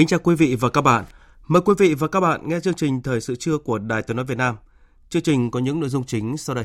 Kính chào quý vị và các bạn. Mời quý vị và các bạn nghe chương trình Thời sự trưa của Đài Tiếng nói Việt Nam. Chương trình có những nội dung chính sau đây.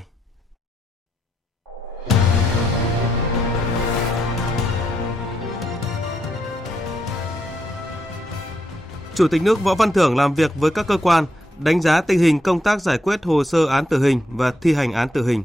Chủ tịch nước Võ Văn Thưởng làm việc với các cơ quan đánh giá tình hình công tác giải quyết hồ sơ án tử hình và thi hành án tử hình.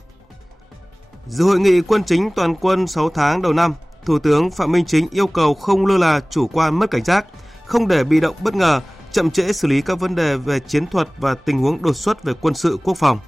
Dự hội nghị quân chính toàn quân 6 tháng đầu năm, Thủ tướng Phạm Minh Chính yêu cầu không lơ là chủ quan mất cảnh giác, không để bị động bất ngờ, chậm trễ xử lý các vấn đề về chiến thuật và tình huống đột xuất về quân sự quốc phòng.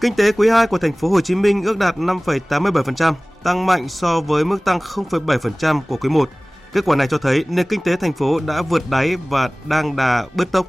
Kinh tế quý 2 của thành phố Hồ Chí Minh ước đạt 5,87%, tăng mạnh so với mức tăng 0,7% của quý 1. Kết quả này cho thấy nền kinh tế thành phố đã vượt đáy và đang đà bứt tốc.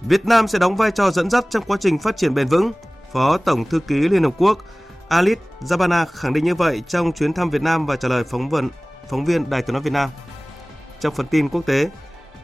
Việt Nam sẽ đóng vai trò dẫn dắt trong quá trình phát triển bền vững. Phó Tổng thư ký Liên Hợp Quốc Alit Zabana khẳng định như vậy trong chuyến thăm Việt Nam và trả lời phóng vấn phóng viên Đài Tiếng nói Việt Nam. Trong phần tin quốc tế,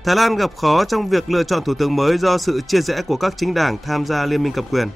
Thái Lan gặp khó trong việc lựa chọn thủ tướng mới do sự chia rẽ của các chính đảng tham gia liên minh cầm quyền.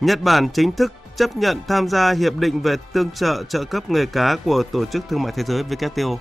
Nhật Bản chính thức chấp nhận tham gia hiệp định về tương trợ trợ cấp nghề cá của Tổ chức Thương mại Thế giới WTO.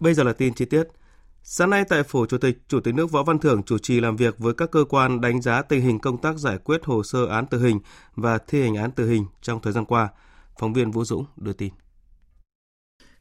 Bây giờ là tin chi tiết. Sáng nay tại Phủ Chủ tịch, Chủ tịch nước Võ Văn Thưởng chủ trì làm việc với các cơ quan đánh giá tình hình công tác giải quyết hồ sơ án tử hình và thi hành án tử hình trong thời gian qua. Phóng viên Vũ Dũng đưa tin.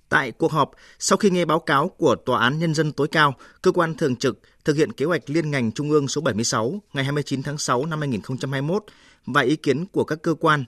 Tại cuộc họp, sau khi nghe báo cáo của Tòa án Nhân dân tối cao, cơ quan thường trực thực hiện kế hoạch liên ngành Trung ương số 76 ngày 29 tháng 6 năm 2021 và ý kiến của các cơ quan,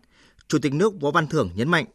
Chủ tịch nước Võ Văn Thưởng nhấn mạnh,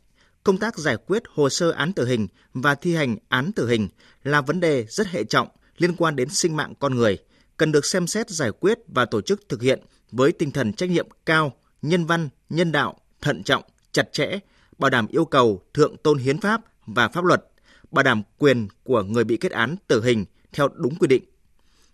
công tác giải quyết hồ sơ án tử hình và thi hành án tử hình là vấn đề rất hệ trọng liên quan đến sinh mạng con người, cần được xem xét giải quyết và tổ chức thực hiện với tinh thần trách nhiệm cao, nhân văn, nhân đạo, thận trọng, chặt chẽ, bảo đảm yêu cầu thượng tôn hiến pháp và pháp luật, bảo đảm quyền của người bị kết án tử hình theo đúng quy định.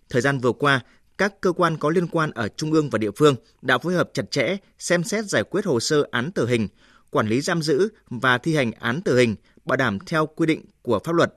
Thời gian vừa qua, các cơ quan có liên quan ở trung ương và địa phương đã phối hợp chặt chẽ xem xét giải quyết hồ sơ án tử hình, quản lý giam giữ và thi hành án tử hình bảo đảm theo quy định của pháp luật.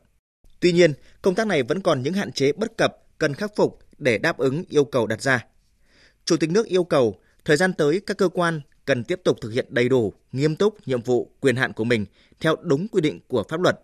Tuy nhiên, công tác này vẫn còn những hạn chế bất cập cần khắc phục để đáp ứng yêu cầu đặt ra. Chủ tịch nước yêu cầu thời gian tới các cơ quan cần tiếp tục thực hiện đầy đủ, nghiêm túc nhiệm vụ, quyền hạn của mình theo đúng quy định của pháp luật,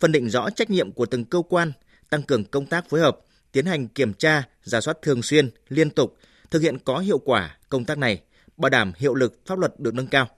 phân định rõ trách nhiệm của từng cơ quan, tăng cường công tác phối hợp, tiến hành kiểm tra, giả soát thường xuyên, liên tục, thực hiện có hiệu quả công tác này, bảo đảm hiệu lực pháp luật được nâng cao.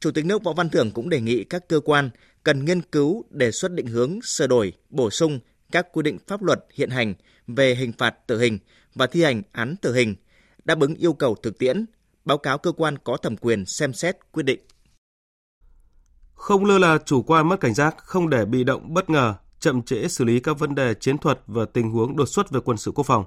Chủ tịch nước Võ Văn Thưởng cũng đề nghị các cơ quan cần nghiên cứu đề xuất định hướng sửa đổi, bổ sung các quy định pháp luật hiện hành về hình phạt tử hình và thi hành án tử hình, đáp ứng yêu cầu thực tiễn, báo cáo cơ quan có thẩm quyền xem xét quyết định. Không lơ là chủ quan mất cảnh giác, không để bị động bất ngờ, chậm trễ xử lý các vấn đề chiến thuật và tình huống đột xuất về quân sự quốc phòng.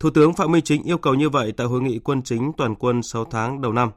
Thủ tướng Phạm Minh Chính yêu cầu như vậy tại hội nghị quân chính toàn quân 6 tháng đầu năm.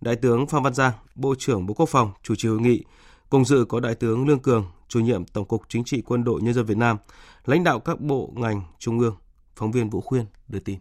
Đại tướng Phan Văn Giang, Bộ trưởng Bộ Quốc phòng chủ trì hội nghị, cùng dự có Đại tướng Lương Cường, chủ nhiệm Tổng cục Chính trị Quân đội Nhân dân Việt Nam, lãnh đạo các bộ ngành trung ương. Phóng viên Vũ Khuyên đưa tin.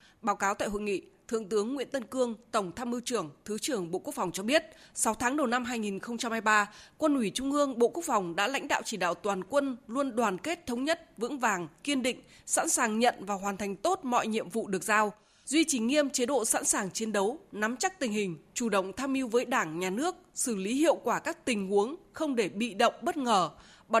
Báo cáo tại hội nghị, Thượng tướng Nguyễn Tân Cương, Tổng tham mưu trưởng, Thứ trưởng Bộ Quốc phòng cho biết, 6 tháng đầu năm 2023, Quân ủy Trung ương Bộ Quốc phòng đã lãnh đạo chỉ đạo toàn quân luôn đoàn kết thống nhất, vững vàng, kiên định, sẵn sàng nhận và hoàn thành tốt mọi nhiệm vụ được giao, duy trì nghiêm chế độ sẵn sàng chiến đấu, nắm chắc tình hình, chủ động tham mưu với Đảng, Nhà nước, xử lý hiệu quả các tình huống, không để bị động bất ngờ, bảo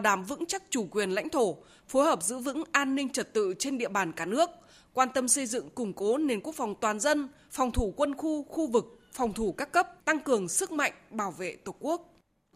đảm vững chắc chủ quyền lãnh thổ, phối hợp giữ vững an ninh trật tự trên địa bàn cả nước, quan tâm xây dựng củng cố nền quốc phòng toàn dân, phòng thủ quân khu, khu vực, phòng thủ các cấp, tăng cường sức mạnh bảo vệ Tổ quốc.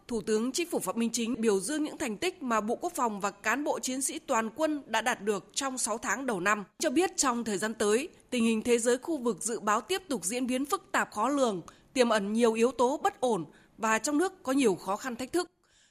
Thủ tướng Chính phủ Phạm Minh Chính biểu dương những thành tích mà Bộ Quốc phòng và cán bộ chiến sĩ toàn quân đã đạt được trong 6 tháng đầu năm. Cho biết trong thời gian tới, tình hình thế giới khu vực dự báo tiếp tục diễn biến phức tạp khó lường, tiềm ẩn nhiều yếu tố bất ổn và trong nước có nhiều khó khăn thách thức.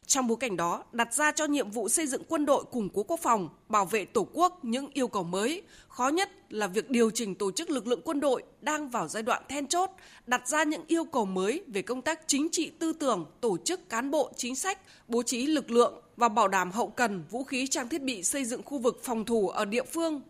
Trong bối cảnh đó, đặt ra cho nhiệm vụ xây dựng quân đội củng cố quốc phòng, bảo vệ Tổ quốc những yêu cầu mới. Khó nhất là việc điều chỉnh tổ chức lực lượng quân đội đang vào giai đoạn then chốt, đặt ra những yêu cầu mới về công tác chính trị tư tưởng, tổ chức cán bộ, chính sách, bố trí lực lượng và bảo đảm hậu cần, vũ khí trang thiết bị xây dựng khu vực phòng thủ ở địa phương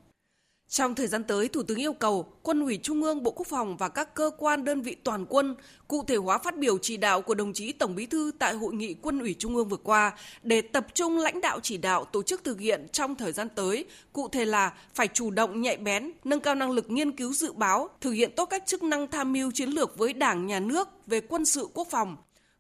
trong thời gian tới, Thủ tướng yêu cầu Quân ủy Trung ương Bộ Quốc phòng và các cơ quan đơn vị toàn quân cụ thể hóa phát biểu chỉ đạo của đồng chí Tổng Bí thư tại hội nghị Quân ủy Trung ương vừa qua để tập trung lãnh đạo chỉ đạo tổ chức thực hiện trong thời gian tới, cụ thể là phải chủ động nhạy bén, nâng cao năng lực nghiên cứu dự báo, thực hiện tốt các chức năng tham mưu chiến lược với Đảng, Nhà nước về quân sự quốc phòng,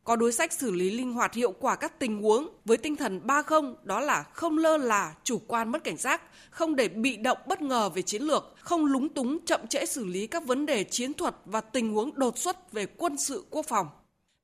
có đối sách xử lý linh hoạt hiệu quả các tình huống với tinh thần ba không đó là không lơ là, chủ quan mất cảnh giác, không để bị động bất ngờ về chiến lược, không lúng túng chậm trễ xử lý các vấn đề chiến thuật và tình huống đột xuất về quân sự quốc phòng.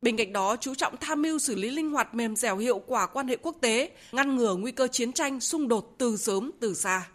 Bên cạnh đó, chú trọng tham mưu xử lý linh hoạt mềm dẻo hiệu quả quan hệ quốc tế, ngăn ngừa nguy cơ chiến tranh xung đột từ sớm từ xa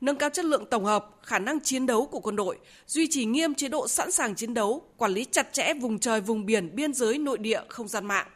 nâng cao chất lượng tổng hợp, khả năng chiến đấu của quân đội, duy trì nghiêm chế độ sẵn sàng chiến đấu, quản lý chặt chẽ vùng trời, vùng biển, biên giới, nội địa, không gian mạng.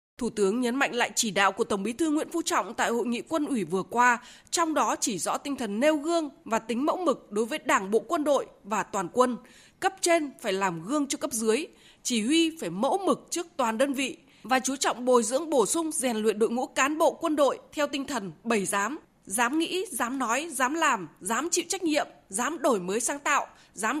Thủ tướng nhấn mạnh lại chỉ đạo của Tổng Bí thư Nguyễn Phú Trọng tại hội nghị quân ủy vừa qua, trong đó chỉ rõ tinh thần nêu gương và tính mẫu mực đối với Đảng bộ quân đội và toàn quân. Cấp trên phải làm gương cho cấp dưới, chỉ huy phải mẫu mực trước toàn đơn vị và chú trọng bồi dưỡng bổ sung rèn luyện đội ngũ cán bộ quân đội theo tinh thần bảy dám, dám nghĩ, dám nói, dám làm, dám chịu trách nhiệm, dám đổi mới sáng tạo, dám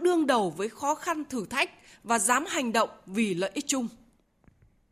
đương đầu với khó khăn thử thách và dám hành động vì lợi ích chung.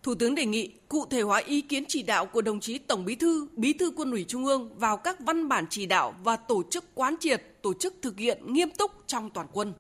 Thủ tướng đề nghị cụ thể hóa ý kiến chỉ đạo của đồng chí Tổng Bí thư, Bí thư Quân ủy Trung ương vào các văn bản chỉ đạo và tổ chức quán triệt, tổ chức thực hiện nghiêm túc trong toàn quân.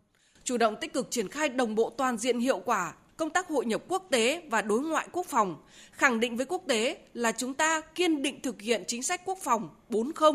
Chủ động tích cực triển khai đồng bộ toàn diện hiệu quả công tác hội nhập quốc tế và đối ngoại quốc phòng, khẳng định với quốc tế là chúng ta kiên định thực hiện chính sách quốc phòng 40,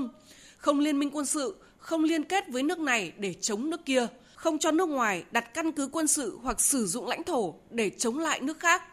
không liên minh quân sự, không liên kết với nước này để chống nước kia, không cho nước ngoài đặt căn cứ quân sự hoặc sử dụng lãnh thổ để chống lại nước khác,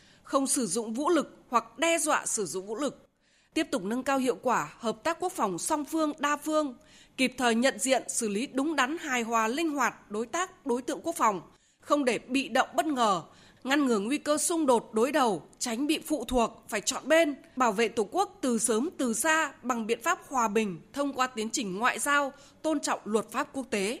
không sử dụng vũ lực hoặc đe dọa sử dụng vũ lực. Tiếp tục nâng cao hiệu quả hợp tác quốc phòng song phương đa phương, kịp thời nhận diện xử lý đúng đắn hài hòa linh hoạt đối tác đối tượng quốc phòng, không để bị động bất ngờ, ngăn ngừa nguy cơ xung đột đối đầu, tránh bị phụ thuộc, phải chọn bên, bảo vệ Tổ quốc từ sớm từ xa bằng biện pháp hòa bình thông qua tiến trình ngoại giao, tôn trọng luật pháp quốc tế.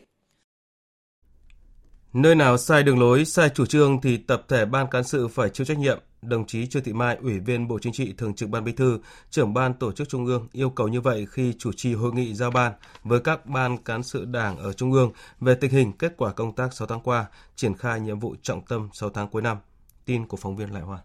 Nơi nào sai đường lối, sai chủ trương thì tập thể ban cán sự phải chịu trách nhiệm. Đồng chí Trương Thị Mai, Ủy viên Bộ Chính trị, Thường trực Ban Bí thư, trưởng ban tổ chức Trung ương yêu cầu như vậy khi chủ trì hội nghị giao ban với các ban cán sự Đảng ở Trung ương về tình hình kết quả công tác 6 tháng qua, triển khai nhiệm vụ trọng tâm 6 tháng cuối năm. Tin của phóng viên Lại Hoa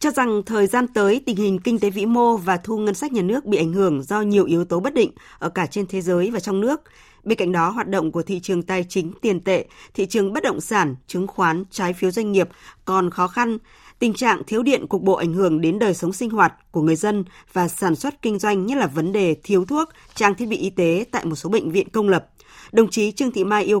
cho rằng thời gian tới tình hình kinh tế vĩ mô và thu ngân sách nhà nước bị ảnh hưởng do nhiều yếu tố bất định ở cả trên thế giới và trong nước. Bên cạnh đó, hoạt động của thị trường tài chính tiền tệ, thị trường bất động sản, chứng khoán, trái phiếu doanh nghiệp còn khó khăn. Tình trạng thiếu điện cục bộ ảnh hưởng đến đời sống sinh hoạt của người dân và sản xuất kinh doanh nhất là vấn đề thiếu thuốc, trang thiết bị y tế tại một số bệnh viện công lập – Đồng chí Trương Thị Mai yêu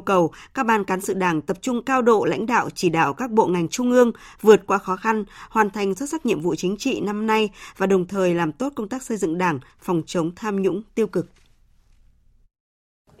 cầu các ban cán sự Đảng tập trung cao độ lãnh đạo chỉ đạo các bộ ngành trung ương vượt qua khó khăn, hoàn thành xuất sắc nhiệm vụ chính trị năm nay và đồng thời làm tốt công tác xây dựng Đảng, phòng chống tham nhũng tiêu cực.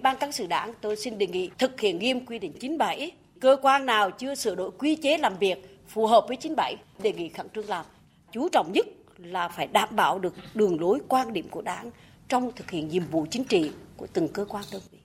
Ban cán sự Đảng tôi xin đề nghị thực hiện nghiêm quy định 97, cơ quan nào chưa sửa đổi quy chế làm việc phù hợp với 97 đề nghị khẩn trương làm. Chú trọng nhất là phải đảm bảo được đường lối quan điểm của Đảng trong thực hiện nhiệm vụ chính trị của từng cơ quan đơn vị.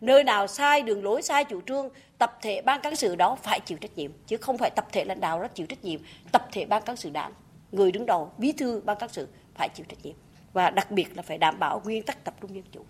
Nơi nào sai đường lối sai chủ trương tập thể ban cán sự đó phải chịu trách nhiệm chứ không phải tập thể lãnh đạo đó chịu trách nhiệm. Tập thể ban cán sự đảng người đứng đầu bí thư ban cán sự phải chịu trách nhiệm. Và đặc biệt là phải đảm bảo nguyên tắc tập trung dân chủ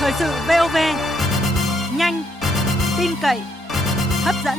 thời sự VOV nhanh tin cậy hấp dẫn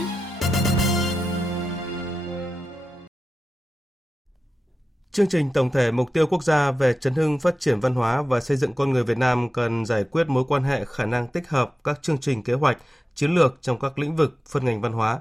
Chương trình tổng thể mục tiêu quốc gia về chấn hưng phát triển văn hóa và xây dựng con người Việt Nam cần giải quyết mối quan hệ khả năng tích hợp các chương trình kế hoạch, chiến lược trong các lĩnh vực phân ngành văn hóa.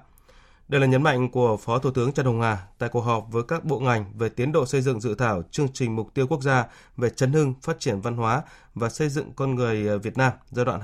Đây là nhấn mạnh của Phó Thủ tướng Trần Hồng Hà tại cuộc họp với các bộ ngành về tiến độ xây dựng dự thảo chương trình mục tiêu quốc gia về chấn hưng phát triển văn hóa và xây dựng con người ờ, Việt Nam giai đoạn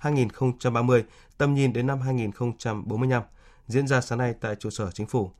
2026-2030, tầm nhìn đến năm 2045 diễn ra sáng nay tại trụ sở chính phủ.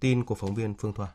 Tin của phóng viên Phương Thoa.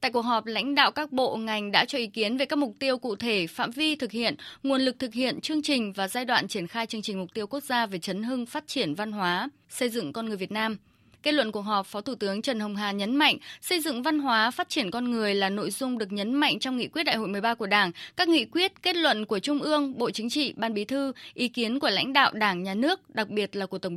Tại cuộc họp, lãnh đạo các bộ ngành đã cho ý kiến về các mục tiêu cụ thể, phạm vi thực hiện, nguồn lực thực hiện chương trình và giai đoạn triển khai chương trình mục tiêu quốc gia về chấn hưng phát triển văn hóa, xây dựng con người Việt Nam. Kết luận cuộc họp, Phó Thủ tướng Trần Hồng Hà nhấn mạnh xây dựng văn hóa, phát triển con người là nội dung được nhấn mạnh trong nghị quyết đại hội 13 của Đảng, các nghị quyết, kết luận của Trung ương, Bộ Chính trị, Ban Bí thư, ý kiến của lãnh đạo Đảng, Nhà nước, đặc biệt là của Tổng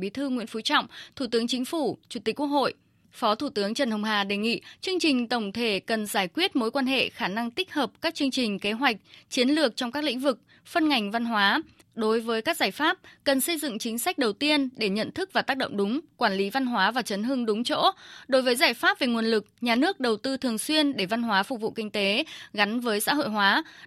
Bí thư Nguyễn Phú Trọng, Thủ tướng Chính phủ, Chủ tịch Quốc hội. Phó Thủ tướng Trần Hồng Hà đề nghị chương trình tổng thể cần giải quyết mối quan hệ khả năng tích hợp các chương trình kế hoạch, chiến lược trong các lĩnh vực, phân ngành văn hóa. Đối với các giải pháp, cần xây dựng chính sách đầu tiên để nhận thức và tác động đúng, quản lý văn hóa và chấn hưng đúng chỗ. Đối với giải pháp về nguồn lực, nhà nước đầu tư thường xuyên để văn hóa phục vụ kinh tế gắn với xã hội hóa,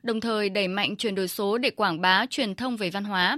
đồng thời đẩy mạnh chuyển đổi số để quảng bá truyền thông về văn hóa.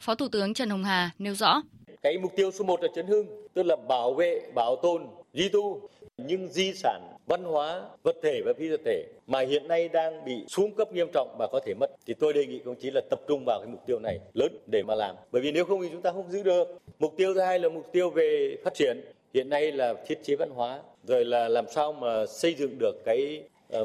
Phó Thủ tướng Trần Hồng Hà nêu rõ. Cái mục tiêu số 1 là chấn hưng, tức là bảo vệ, bảo tồn di tu nhưng di sản văn hóa, vật thể và phi vật thể mà hiện nay đang bị xuống cấp nghiêm trọng và có thể mất thì tôi đề nghị công chí là tập trung vào cái mục tiêu này lớn để mà làm. Bởi vì nếu không thì chúng ta không giữ được. Mục tiêu thứ hai là mục tiêu về phát triển. Hiện nay là thiết chế văn hóa, rồi là làm sao mà xây dựng được cái Ờ,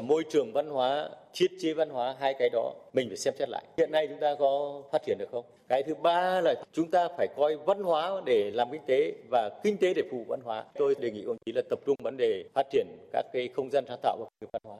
môi trường văn hóa, thiết chế văn hóa, hai cái đó mình phải xem xét lại. Hiện nay chúng ta có phát triển được không? Cái thứ ba là chúng ta phải coi văn hóa để làm kinh tế và kinh tế để phụ văn hóa. Tôi đề nghị ông chí là tập trung vấn đề phát triển các cái không gian sáng tạo và văn hóa.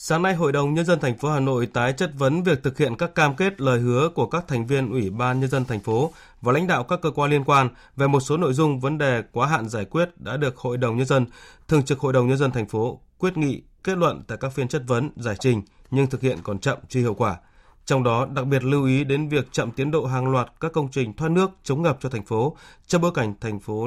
Sáng nay, Hội đồng Nhân dân thành phố Hà Nội tái chất vấn việc thực hiện các cam kết lời hứa của các thành viên Ủy ban Nhân dân thành phố và lãnh đạo các cơ quan liên quan về một số nội dung vấn đề quá hạn giải quyết đã được Hội đồng Nhân dân, Thường trực Hội đồng Nhân dân thành phố quyết nghị kết luận tại các phiên chất vấn, giải trình nhưng thực hiện còn chậm chưa hiệu quả. Trong đó đặc biệt lưu ý đến việc chậm tiến độ hàng loạt các công trình thoát nước chống ngập cho thành phố trong bối cảnh thành phố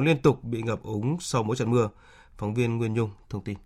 liên tục bị ngập úng sau mỗi trận mưa. Phóng viên Nguyên Nhung thông tin.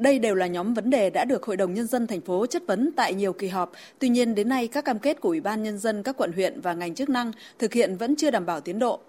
Đây đều là nhóm vấn đề đã được Hội đồng Nhân dân thành phố chất vấn tại nhiều kỳ họp. Tuy nhiên, đến nay các cam kết của Ủy ban Nhân dân các quận huyện và ngành chức năng thực hiện vẫn chưa đảm bảo tiến độ.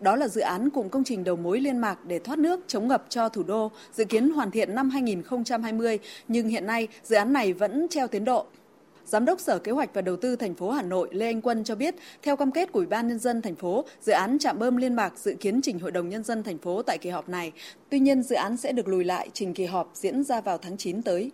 Đó là dự án cụm công trình đầu mối liên mạc để thoát nước chống ngập cho thủ đô, dự kiến hoàn thiện năm 2020, nhưng hiện nay dự án này vẫn treo tiến độ. Giám đốc Sở Kế hoạch và Đầu tư thành phố Hà Nội Lê Anh Quân cho biết, theo cam kết của Ủy ban nhân dân thành phố, dự án trạm bơm liên mạc dự kiến trình Hội đồng nhân dân thành phố tại kỳ họp này. Tuy nhiên, dự án sẽ được lùi lại trình kỳ họp diễn ra vào tháng 9 tới.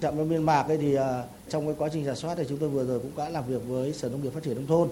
Trạm bơm liên mạc ấy thì à, trong cái quá trình giả soát thì chúng tôi vừa rồi cũng đã làm việc với Sở Nông nghiệp Phát triển nông thôn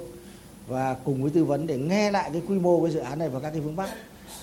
và cùng với tư vấn để nghe lại cái quy mô cái dự án này và các cái vướng mắc.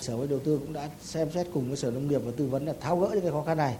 Sở với đầu tư cũng đã xem xét cùng với Sở Nông nghiệp và tư vấn là tháo gỡ những cái khó khăn này.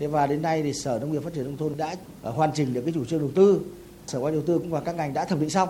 Thế và đến nay thì Sở Nông nghiệp Phát triển nông thôn đã à, hoàn chỉnh được cái chủ trương đầu tư. Sở quan đầu tư cũng và các ngành đã thẩm định xong.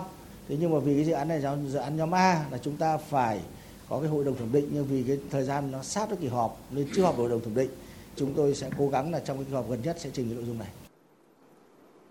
Thế nhưng mà vì cái dự án này là dự án nhóm A là chúng ta phải có cái hội đồng thẩm định nhưng vì cái thời gian nó sát với kỳ họp nên chưa họp hội đồng thẩm định. Chúng tôi sẽ cố gắng là trong cái kỳ họp gần nhất sẽ trình cái nội dung này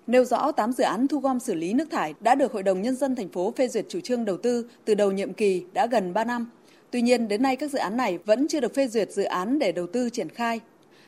nêu rõ 8 dự án thu gom xử lý nước thải đã được Hội đồng Nhân dân thành phố phê duyệt chủ trương đầu tư từ đầu nhiệm kỳ đã gần 3 năm. Tuy nhiên, đến nay các dự án này vẫn chưa được phê duyệt dự án để đầu tư triển khai.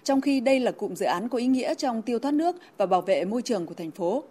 Trong khi đây là cụm dự án có ý nghĩa trong tiêu thoát nước và bảo vệ môi trường của thành phố.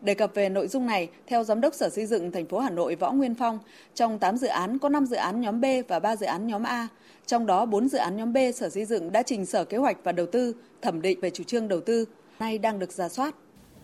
Đề cập về nội dung này, theo Giám đốc Sở Xây dựng thành phố Hà Nội Võ Nguyên Phong, trong 8 dự án có 5 dự án nhóm B và 3 dự án nhóm A. Trong đó 4 dự án nhóm B Sở Xây dựng đã trình Sở Kế hoạch và Đầu tư thẩm định về chủ trương đầu tư, nay đang được ra soát.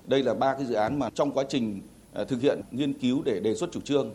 Đây là ba cái dự án mà trong quá trình à, thực hiện nghiên cứu để đề xuất chủ trương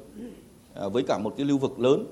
à, với cả một cái lưu vực lớn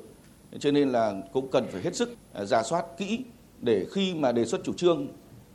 cho nên là cũng cần phải hết sức à, giả soát kỹ để khi mà đề xuất chủ trương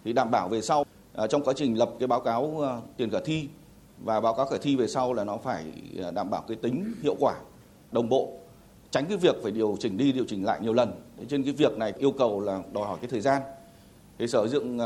thì đảm bảo về sau à, trong quá trình lập cái báo cáo à, tiền khả thi và báo cáo khả thi về sau là nó phải à, đảm bảo cái tính hiệu quả đồng bộ tránh cái việc phải điều chỉnh đi điều chỉnh lại nhiều lần trên cái việc này yêu cầu là đòi hỏi cái thời gian thì sở dựng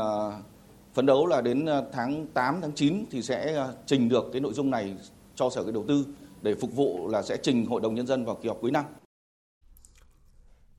Phấn đấu là đến tháng 8, tháng 9 thì sẽ trình được cái nội dung này cho Sở cái đầu tư để phục vụ là sẽ trình Hội đồng Nhân dân vào kỳ họp cuối năm.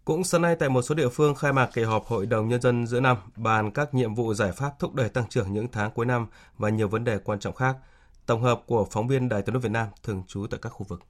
Cũng sáng nay tại một số địa phương khai mạc kỳ họp Hội đồng Nhân dân giữa năm, bàn các nhiệm vụ giải pháp thúc đẩy tăng trưởng những tháng cuối năm và nhiều vấn đề quan trọng khác. Tổng hợp của phóng viên Đài tiếng nói Việt Nam thường trú tại các khu vực.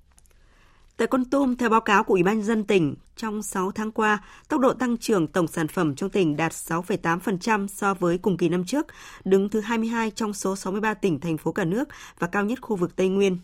Tại Con Tum, theo báo cáo của Ủy ban dân tỉnh, trong 6 tháng qua, tốc độ tăng trưởng tổng sản phẩm trong tỉnh đạt 6,8% so với cùng kỳ năm trước, đứng thứ 22 trong số 63 tỉnh thành phố cả nước và cao nhất khu vực Tây Nguyên.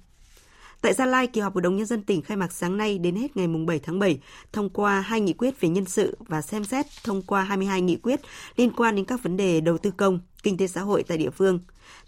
Tại Gia Lai, kỳ họp Hội đồng Nhân dân tỉnh khai mạc sáng nay đến hết ngày 7 tháng 7, thông qua hai nghị quyết về nhân sự và xem xét thông qua 22 nghị quyết liên quan đến các vấn đề đầu tư công, kinh tế xã hội tại địa phương.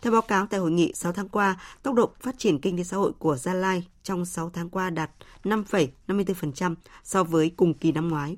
Theo báo cáo tại hội nghị 6 tháng qua, tốc độ phát triển kinh tế xã hội của Gia Lai trong 6 tháng qua đạt 5,54% so với cùng kỳ năm ngoái.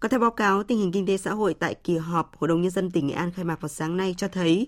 Còn theo báo cáo, tình hình kinh tế xã hội tại kỳ họp Hội đồng Nhân dân tỉnh Nghệ An khai mạc vào sáng nay cho thấy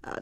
ờ,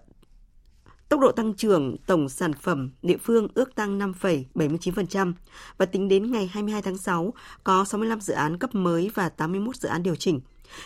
Tốc độ tăng trưởng tổng sản phẩm địa phương ước tăng 5,79% và tính đến ngày 22 tháng 6 có 65 dự án cấp mới và 81 dự án điều chỉnh.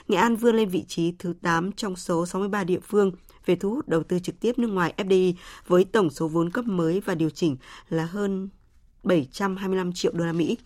Nghệ An vươn lên vị trí thứ 8 trong số 63 địa phương về thu hút đầu tư trực tiếp nước ngoài FDI với tổng số vốn cấp mới và điều chỉnh là hơn 725 triệu đô la Mỹ.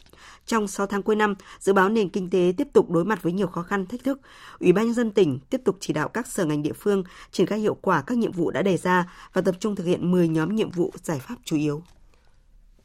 Trong 6 tháng cuối năm, dự báo nền kinh tế tiếp tục đối mặt với nhiều khó khăn, thách thức. Ủy ban nhân dân tỉnh tiếp tục chỉ đạo các sở ngành địa phương triển khai hiệu quả các nhiệm vụ đã đề ra và tập trung thực hiện 10 nhóm nhiệm vụ giải pháp chủ yếu.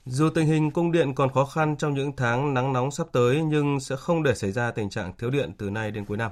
Dù tình hình cung điện còn khó khăn trong những tháng nắng nóng sắp tới nhưng sẽ không để xảy ra tình trạng thiếu điện từ nay đến cuối năm.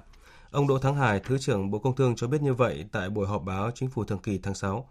Ông Đỗ Thắng Hải, Thứ trưởng Bộ Công Thương cho biết như vậy tại buổi họp báo chính phủ thường kỳ tháng 6.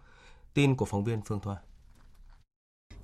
Tin của phóng viên Phương Thoa.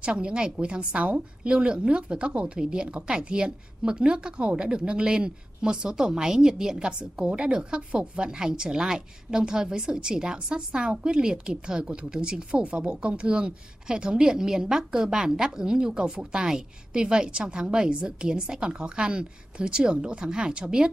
Trong những ngày cuối tháng 6, lưu lượng nước với các hồ thủy điện có cải thiện, mực nước các hồ đã được nâng lên, một số tổ máy nhiệt điện gặp sự cố đã được khắc phục vận hành trở lại, đồng thời với sự chỉ đạo sát sao quyết liệt kịp thời của Thủ tướng Chính phủ và Bộ Công Thương, hệ thống điện miền Bắc cơ bản đáp ứng nhu cầu phụ tải. Tuy vậy, trong tháng 7 dự kiến sẽ còn khó khăn, Thứ trưởng Đỗ Thắng Hải cho biết.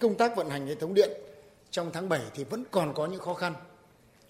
Công tác vận hành hệ thống điện trong tháng 7 thì vẫn còn có những khó khăn.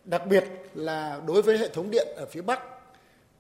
Đặc biệt là đối với hệ thống điện ở phía Bắc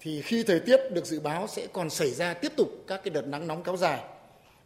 thì khi thời tiết được dự báo sẽ còn xảy ra tiếp tục các cái đợt nắng nóng kéo dài.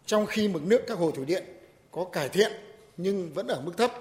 Trong khi mực nước các hồ thủy điện có cải thiện nhưng vẫn ở mức thấp.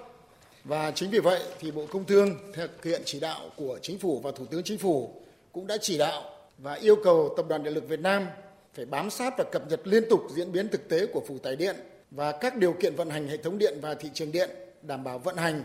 Và chính vì vậy thì Bộ Công Thương thực hiện chỉ đạo của Chính phủ và Thủ tướng Chính phủ cũng đã chỉ đạo và yêu cầu Tập đoàn Điện lực Việt Nam phải bám sát và cập nhật liên tục diễn biến thực tế của phụ tải điện và các điều kiện vận hành hệ thống điện và thị trường điện đảm bảo vận hành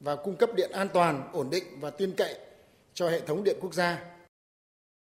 và cung cấp điện an toàn, ổn định và tin cậy cho hệ thống điện quốc gia.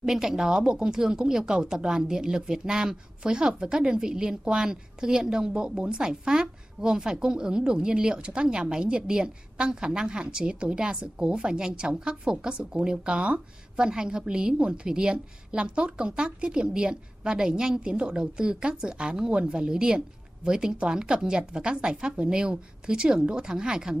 Bên cạnh đó, Bộ Công Thương cũng yêu cầu Tập đoàn Điện lực Việt Nam phối hợp với các đơn vị liên quan thực hiện đồng bộ 4 giải pháp, gồm phải cung ứng đủ nhiên liệu cho các nhà máy nhiệt điện, tăng khả năng hạn chế tối đa sự cố và nhanh chóng khắc phục các sự cố nếu có, vận hành hợp lý nguồn thủy điện, làm tốt công tác tiết kiệm điện và đẩy nhanh tiến độ đầu tư các dự án nguồn và lưới điện. Với tính toán cập nhật và các giải pháp vừa nêu, Thứ trưởng Đỗ Thắng Hải khẳng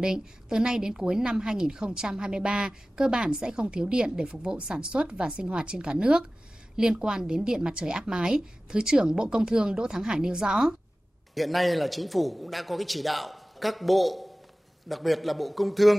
định từ nay đến cuối năm 2023, cơ bản sẽ không thiếu điện để phục vụ sản xuất và sinh hoạt trên cả nước. Liên quan đến điện mặt trời áp mái, Thứ trưởng Bộ Công Thương Đỗ Thắng Hải nêu rõ. Hiện nay là chính phủ cũng đã có cái chỉ đạo các bộ, đặc biệt là Bộ Công Thương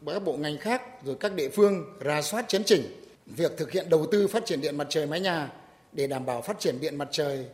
và các bộ ngành khác rồi các địa phương ra soát chấn chỉnh việc thực hiện đầu tư phát triển điện mặt trời mái nhà để đảm bảo phát triển điện mặt trời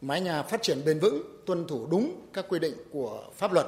mái nhà phát triển bền vững, tuân thủ đúng các quy định của pháp luật.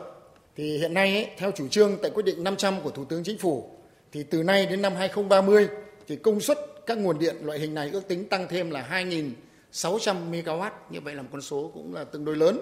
Thì hiện nay ấy, theo chủ trương tại quyết định 500 của Thủ tướng Chính phủ thì từ nay đến năm 2030 thì công suất các nguồn điện loại hình này ước tính tăng thêm là 2.600 MW, như vậy là một con số cũng là tương đối lớn.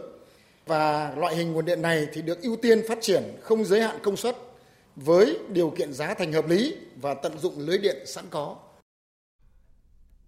Và loại hình nguồn điện này thì được ưu tiên phát triển không giới hạn công suất với điều kiện giá thành hợp lý và tận dụng lưới điện sẵn có.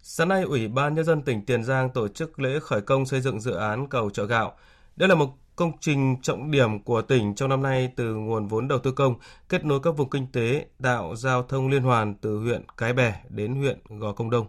Sáng nay, Ủy ban Nhân dân tỉnh Tiền Giang tổ chức lễ khởi công xây dựng dự án cầu chợ gạo. Đây là một công trình trọng điểm của tỉnh trong năm nay từ nguồn vốn đầu tư công, kết nối các vùng kinh tế, tạo giao thông liên hoàn từ huyện Cái Bè đến huyện Gò Công Đông.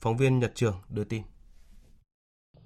Phóng viên Nhật Trường đưa tin.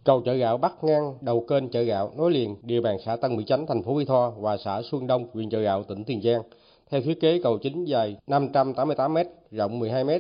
Cầu chợ gạo bắc ngang đầu kênh chợ gạo nối liền địa bàn xã Tân Mỹ Chánh, thành phố Mỹ Tho và xã Xuân Đông, huyện chợ gạo, tỉnh Tiền Giang. Theo thiết kế cầu chính dài 588 m, rộng 12 m,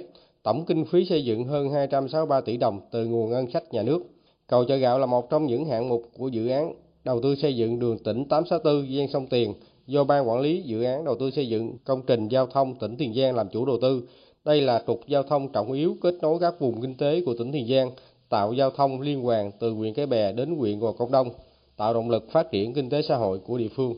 Tổng kinh phí xây dựng hơn 263 tỷ đồng từ nguồn ngân sách nhà nước. Cầu chợ gạo là một trong những hạng mục của dự án đầu tư xây dựng đường tỉnh 864 gian sông Tiền do Ban Quản lý Dự án Đầu tư xây dựng công trình giao thông tỉnh Tiền Giang làm chủ đầu tư. Đây là trục giao thông trọng yếu kết nối các vùng kinh tế của tỉnh Tiền Giang, tạo giao thông liên hoàn từ huyện Cái Bè đến huyện Gò Công Đông, tạo động lực phát triển kinh tế xã hội của địa phương.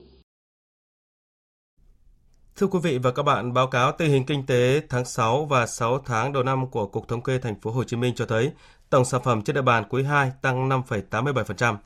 Thưa quý vị và các bạn, báo cáo tình hình kinh tế tháng 6 và 6 tháng đầu năm của Cục Thống kê Thành phố Hồ Chí Minh cho thấy tổng sản phẩm trên địa bàn quý 2 tăng 5,87%,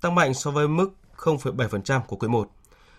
tăng mạnh so với mức 0,7% của quý 1.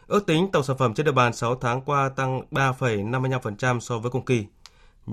Ước tính tổng sản phẩm trên địa bàn 6 tháng qua tăng 3,55% so với cùng kỳ.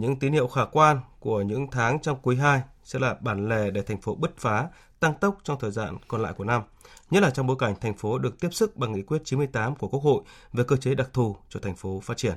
Những tín hiệu khả quan của những tháng trong quý 2 sẽ là bản lề để thành phố bứt phá, tăng tốc trong thời gian còn lại của năm – nhất là trong bối cảnh thành phố được tiếp sức bằng nghị quyết 98 của Quốc hội về cơ chế đặc thù cho thành phố phát triển.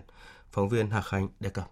Phóng viên Hà Khánh đề cập.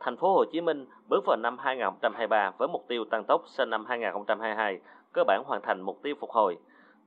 Thành phố Hồ Chí Minh bước vào năm 2023 với mục tiêu tăng tốc sang năm 2022, cơ bản hoàn thành mục tiêu phục hồi.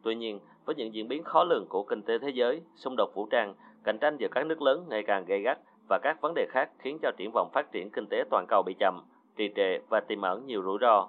Tuy nhiên, với những diễn biến khó lường của kinh tế thế giới, xung đột vũ trang, cạnh tranh giữa các nước lớn ngày càng gay gắt và các vấn đề khác khiến cho triển vọng phát triển kinh tế toàn cầu bị chậm, trì trệ và tiềm ẩn nhiều rủi ro.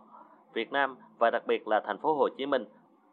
Việt Nam và đặc biệt là thành phố Hồ Chí Minh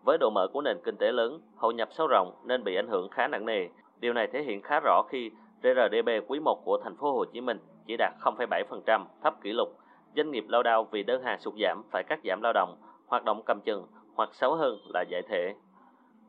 với độ mở của nền kinh tế lớn, hội nhập sâu rộng nên bị ảnh hưởng khá nặng nề. Điều này thể hiện khá rõ khi GRDP quý 1 của thành phố Hồ Chí Minh chỉ đạt 0,7%, thấp kỷ lục. Doanh nghiệp lao đao vì đơn hàng sụt giảm phải cắt giảm lao động, hoạt động cầm chừng hoặc xấu hơn là giải thể.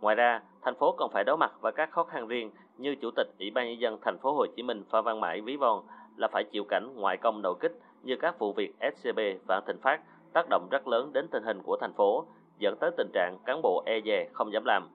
Ngoài ra, thành phố còn phải đối mặt với các khó khăn riêng như Chủ tịch Ủy ban nhân dân thành phố Hồ Chí Minh Phan Văn Mãi ví von là phải chịu cảnh ngoại công nội kích như các vụ việc SCB và Thịnh Phát tác động rất lớn đến tình hình của thành phố, dẫn tới tình trạng cán bộ e dè không dám làm.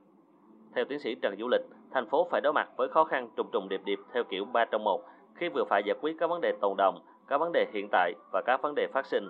Theo tiến sĩ Trần Du Lịch, thành phố phải đối mặt với khó khăn trùng trùng điệp điệp theo kiểu ba trong một khi vừa phải giải quyết các vấn đề tồn động, các vấn đề hiện tại và các vấn đề phát sinh.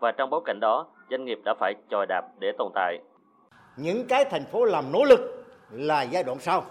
Và trong bối cảnh đó, doanh nghiệp đã phải chòi đạp để tồn tại. Những cái thành phố làm nỗ lực là giai đoạn sau.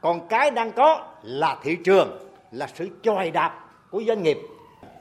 Còn cái đang có là thị trường, là sự chòi đạp của doanh nghiệp.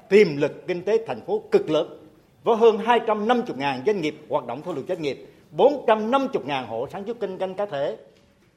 Tiềm lực kinh tế thành phố cực lớn với hơn 250.000 doanh nghiệp hoạt động theo luật doanh nghiệp, 450.000 hộ sản xuất kinh doanh cá thể.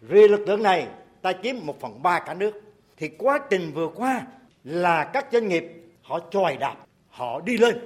Riêng lực lượng này ta chiếm một phần ba cả nước. Thì quá trình vừa qua là các doanh nghiệp họ chòi đạp, họ đi lên.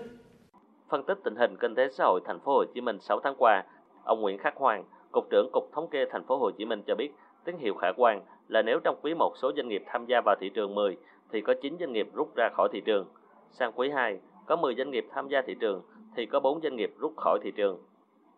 Phân tích tình hình kinh tế xã hội thành phố Hồ Chí Minh 6 tháng qua, ông Nguyễn Khắc Hoàng, cục trưởng cục thống kê thành phố Hồ Chí Minh cho biết, tín hiệu khả quan là nếu trong quý một số doanh nghiệp tham gia vào thị trường 10 thì có 9 doanh nghiệp rút ra khỏi thị trường. Sang quý 2, có 10 doanh nghiệp tham gia thị trường thì có 4 doanh nghiệp rút khỏi thị trường.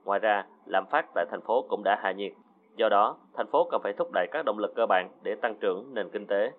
Ngoài ra, lạm phát tại thành phố cũng đã hạ nhiệt. Do đó, thành phố cần phải thúc đẩy các động lực cơ bản để tăng trưởng nền kinh tế.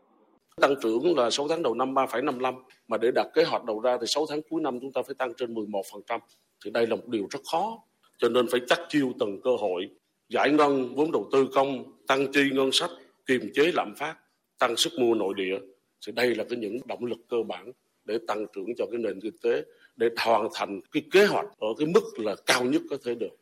Tăng trưởng là 6 tháng đầu năm 3,55 mà để đặt kế hoạch đầu ra thì 6 tháng cuối năm chúng ta phải tăng trên 11%. Thì đây là một điều rất khó. Cho nên phải chắc chiêu từng cơ hội, giải ngân vốn đầu tư công, tăng chi ngân sách, kiềm chế lạm phát, tăng sức mua nội địa. Thì đây là cái những động lực cơ bản để tăng trưởng cho cái nền kinh tế để hoàn thành cái kế hoạch ở cái mức là cao nhất có thể được.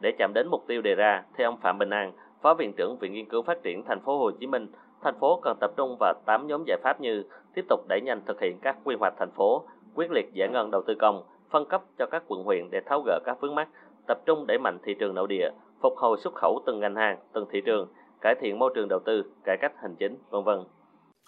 Để chạm đến mục tiêu đề ra, theo ông Phạm Bình An, Phó Viện trưởng Viện Nghiên cứu Phát triển Thành phố Hồ Chí Minh, thành phố cần tập trung vào 8 nhóm giải pháp như tiếp tục đẩy nhanh thực hiện các quy hoạch thành phố, quyết liệt giải ngân đầu tư công, phân cấp cho các quận huyện để tháo gỡ các vướng mắc, tập trung đẩy mạnh thị trường nội địa, phục hồi xuất khẩu từng ngành hàng, từng thị trường, cải thiện môi trường đầu tư, cải cách hành chính, vân vân.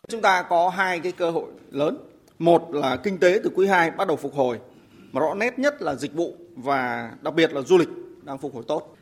Chúng ta có hai cái cơ hội lớn một là kinh tế từ quý 2 bắt đầu phục hồi, mà rõ nét nhất là dịch vụ và đặc biệt là du lịch đang phục hồi tốt.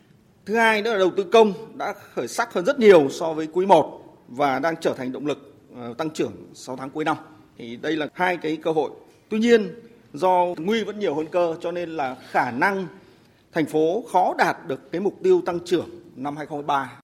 Thứ hai nữa là đầu tư công đã khởi sắc hơn rất nhiều so với quý 1 và đang trở thành động lực ờ, tăng trưởng 6 tháng cuối năm. Thì đây là hai cái cơ hội. Tuy nhiên do nguy vẫn nhiều hơn cơ cho nên là khả năng thành phố khó đạt được cái mục tiêu tăng trưởng năm 2023.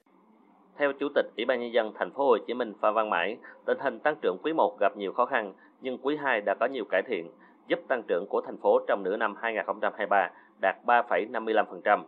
Theo Chủ tịch Ủy ban nhân dân thành phố Hồ Chí Minh Phan Văn Mãi, tình hình tăng trưởng quý 1 gặp nhiều khó khăn nhưng quý 2 đã có nhiều cải thiện, giúp tăng trưởng của thành phố trong nửa năm 2023 đạt 3,55%.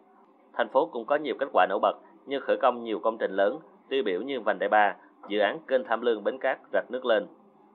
Thành phố cũng có nhiều kết quả nổi bật như khởi công nhiều công trình lớn, tiêu biểu như vành đai 3, dự án kênh Tham Lương Bến Cát rạch nước lên.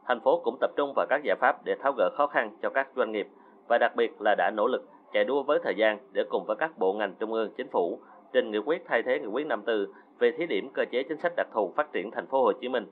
Thành phố cũng tập trung vào các giải pháp để tháo gỡ khó khăn cho các doanh nghiệp và đặc biệt là đã nỗ lực chạy đua với thời gian để cùng với các bộ ngành trung ương chính phủ trình nghị quyết thay thế nghị quyết 54 về thí điểm cơ chế chính sách đặc thù phát triển thành phố Hồ Chí Minh,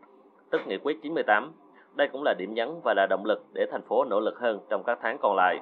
tức nghị quyết 98 đây cũng là điểm nhấn và là động lực để thành phố nỗ lực hơn trong các tháng còn lại.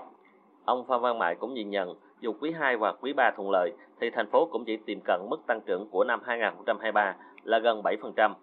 Ông Phan Văn Mãi cũng nhìn nhận, dù quý 2 và quý 3 thuận lợi, thì thành phố cũng chỉ tiềm cận mức tăng trưởng của năm 2023 là gần 7%,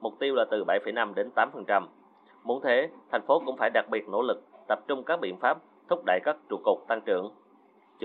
mục tiêu là từ 7,5 đến 8%. Muốn thế, thành phố cũng phải đặc biệt nỗ lực tập trung các biện pháp thúc đẩy các trụ cột tăng trưởng.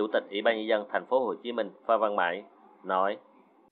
Chủ tịch Ủy ban nhân dân thành phố Hồ Chí Minh Phan Văn Mãi nói: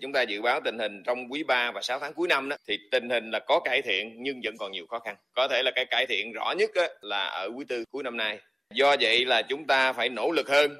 Chúng ta dự báo tình hình trong quý 3 và 6 tháng cuối năm đó thì tình hình là có cải thiện nhưng vẫn còn nhiều khó khăn. Có thể là cái cải thiện rõ nhất là ở quý tư cuối năm nay. Do vậy là chúng ta phải nỗ lực hơn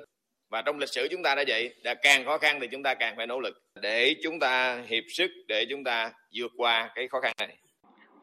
và trong lịch sử chúng ta đã vậy là càng khó khăn thì chúng ta càng phải nỗ lực để chúng ta hiệp sức để chúng ta vượt qua cái khó khăn này.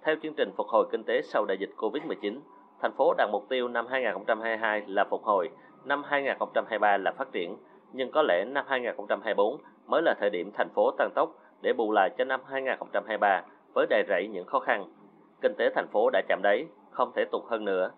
Theo chương trình phục hồi kinh tế sau đại dịch Covid-19, thành phố đặt mục tiêu năm 2022 là phục hồi, năm 2023 là phát triển, nhưng có lẽ năm 2024 mới là thời điểm thành phố tăng tốc để bù lại cho năm 2023 với đầy rẫy những khó khăn. Kinh tế thành phố đã chạm đáy, không thể tụt hơn nữa.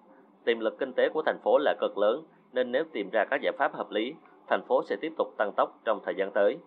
Tiềm lực kinh tế của thành phố là cực lớn, nên nếu tìm ra các giải pháp hợp lý, thành phố sẽ tiếp tục tăng tốc trong thời gian tới.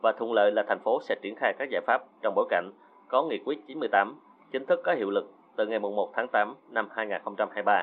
Và thuận lợi là thành phố sẽ triển khai các giải pháp trong bối cảnh có nghị quyết 98 chính thức có hiệu lực từ ngày 1 tháng 8 năm 2023.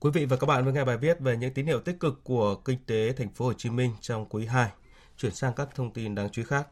Quý vị và các bạn vừa nghe bài viết về những tín hiệu tích cực của kinh tế thành phố Hồ Chí Minh trong quý 2. Chuyển sang các thông tin đáng chú ý khác.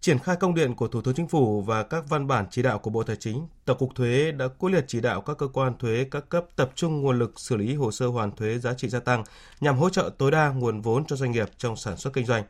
Triển khai công điện của Thủ tướng Chính phủ và các văn bản chỉ đạo của Bộ Tài chính, Tổng cục Thuế đã quyết liệt chỉ đạo các cơ quan thuế các cấp tập trung nguồn lực xử lý hồ sơ hoàn thuế giá trị gia tăng nhằm hỗ trợ tối đa nguồn vốn cho doanh nghiệp trong sản xuất kinh doanh.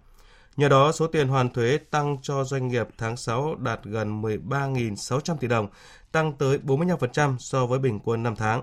Nhờ đó, số tiền hoàn thuế tăng cho doanh nghiệp tháng 6 đạt gần 13.600 tỷ đồng, tăng tới 45% so với bình quân 5 tháng.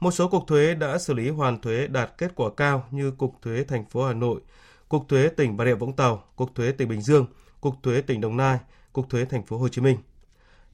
Một số cục thuế đã xử lý hoàn thuế đạt kết quả cao như Cục Thuế thành phố Hà Nội, Cục Thuế tỉnh Bà Rịa Vũng Tàu, Cục Thuế tỉnh Bình Dương, Cục Thuế tỉnh Đồng Nai, Cục Thuế thành phố Hồ Chí Minh.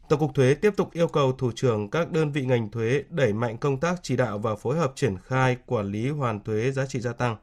Tổng cục Thuế tiếp tục yêu cầu thủ trưởng các đơn vị ngành thuế đẩy mạnh công tác chỉ đạo và phối hợp triển khai quản lý hoàn thuế giá trị gia tăng.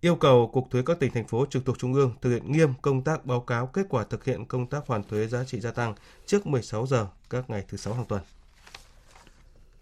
Yêu cầu Cục Thuế các tỉnh thành phố trực thuộc Trung ương thực hiện nghiêm công tác báo cáo kết quả thực hiện công tác hoàn thuế giá trị gia tăng trước 16 giờ các ngày thứ sáu hàng tuần.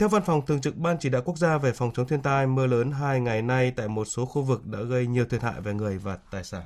Theo Văn phòng Thường trực Ban Chỉ đạo Quốc gia về phòng chống thiên tai, mưa lớn hai ngày nay tại một số khu vực đã gây nhiều thiệt hại về người và tài sản.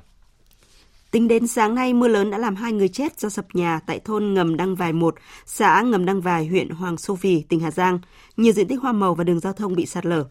Tính đến sáng nay, mưa lớn đã làm hai người chết do sập nhà tại thôn Ngầm Đăng Vài 1, xã Ngầm Đăng Vài, huyện Hoàng Su Phi, tỉnh Hà Giang. Nhiều diện tích hoa màu và đường giao thông bị sạt lở.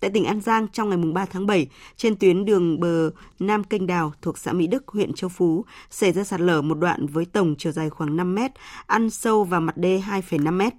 Tại tỉnh An Giang, trong ngày 3 tháng 7, trên tuyến đường bờ Nam Kênh Đào thuộc xã Mỹ Đức, huyện Châu Phú, xảy ra sạt lở một đoạn với tổng chiều dài khoảng 5 mét, ăn sâu vào mặt đê 2,5 mét.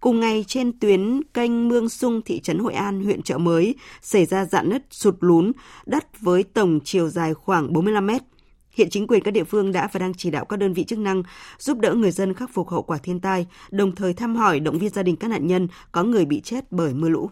Cùng ngày trên tuyến kênh Mương Sung thị trấn Hội An, huyện Chợ Mới xảy ra dạn nứt sụt lún đất với tổng chiều dài khoảng 45 mét. Hiện chính quyền các địa phương đã và đang chỉ đạo các đơn vị chức năng giúp đỡ người dân khắc phục hậu quả thiên tai, đồng thời thăm hỏi động viên gia đình các nạn nhân có người bị chết bởi mưa lũ.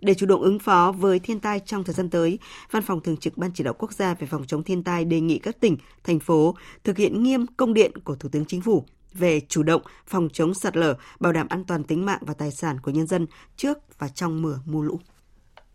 Để chủ động ứng phó với thiên tai trong thời gian tới, Văn phòng Thường trực Ban Chỉ đạo Quốc gia về phòng chống thiên tai đề nghị các tỉnh, thành phố thực hiện nghiêm công điện của Thủ tướng Chính phủ về chủ động phòng chống sạt lở, bảo đảm an toàn tính mạng và tài sản của nhân dân trước và trong mưa mưa lũ.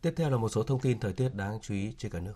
Tiếp theo là một số thông tin thời tiết đáng chú ý trên cả nước.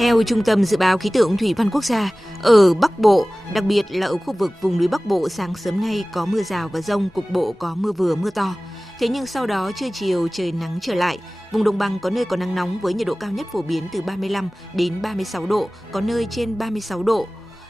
Theo Trung tâm Dự báo Khí tượng Thủy văn Quốc gia, ở Bắc Bộ, đặc biệt là ở khu vực vùng núi Bắc Bộ sáng sớm nay có mưa rào và rông, cục bộ có mưa vừa mưa to. Thế nhưng sau đó trưa chiều trời nắng trở lại, vùng đồng bằng có nơi có nắng nóng với nhiệt độ cao nhất phổ biến từ 35 đến 36 độ, có nơi trên 36 độ.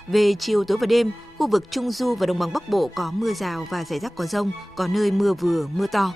Về chiều tối và đêm, khu vực Trung Du và đồng bằng Bắc Bộ có mưa rào và rải rác có rông, có nơi mưa vừa mưa to.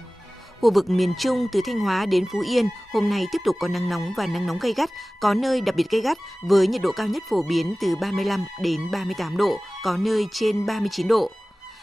Khu vực miền Trung từ Thanh Hóa đến Phú Yên hôm nay tiếp tục có nắng nóng và nắng nóng gay gắt, có nơi đặc biệt gay gắt với nhiệt độ cao nhất phổ biến từ 35 đến 38 độ, có nơi trên 39 độ.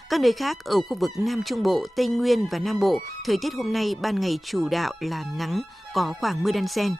Các nơi khác ở khu vực Nam Trung Bộ, Tây Nguyên và Nam Bộ, thời tiết hôm nay ban ngày chủ đạo là nắng, có khoảng mưa đan xen.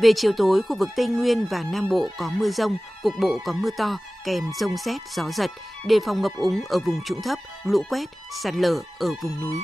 Về chiều tối, khu vực Tây Nguyên và Nam Bộ có mưa rông, cục bộ có mưa to, kèm rông xét, gió giật, đề phòng ngập úng ở vùng trũng thấp, lũ quét, sạt lở ở vùng núi.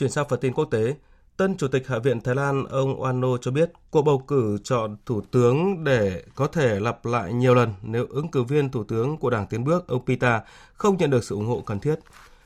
Chuyển sang phần tin quốc tế, Tân Chủ tịch Hạ viện Thái Lan ông Wano cho biết cuộc bầu cử chọn thủ tướng để có thể lặp lại nhiều lần nếu ứng cử viên thủ tướng của Đảng Tiến bước ông Pita không nhận được sự ủng hộ cần thiết.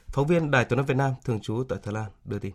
Phóng viên Đài Tiếng nói Việt Nam thường trú tại Thái Lan đưa tin.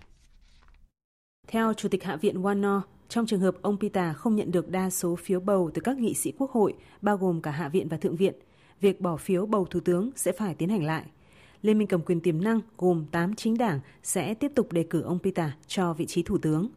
Theo Chủ tịch Hạ viện Wano, trong trường hợp ông Pita không nhận được đa số phiếu bầu từ các nghị sĩ quốc hội, bao gồm cả Hạ viện và Thượng viện, việc bỏ phiếu bầu thủ tướng sẽ phải tiến hành lại – Liên minh cầm quyền tiềm năng gồm 8 chính đảng sẽ tiếp tục đề cử ông Pita cho vị trí thủ tướng.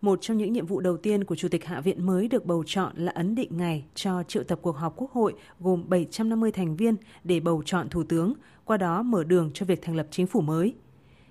Một trong những nhiệm vụ đầu tiên của Chủ tịch Hạ viện mới được bầu chọn là ấn định ngày cho triệu tập cuộc họp quốc hội gồm 750 thành viên để bầu chọn thủ tướng, qua đó mở đường cho việc thành lập chính phủ mới.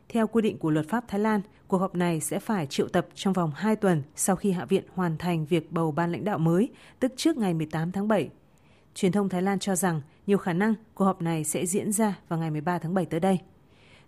Theo quy định của luật pháp Thái Lan, cuộc họp này sẽ phải triệu tập trong vòng 2 tuần sau khi Hạ viện hoàn thành việc bầu ban lãnh đạo mới, tức trước ngày 18 tháng 7. Truyền thông Thái Lan cho rằng nhiều khả năng cuộc họp này sẽ diễn ra vào ngày 13 tháng 7 tới đây.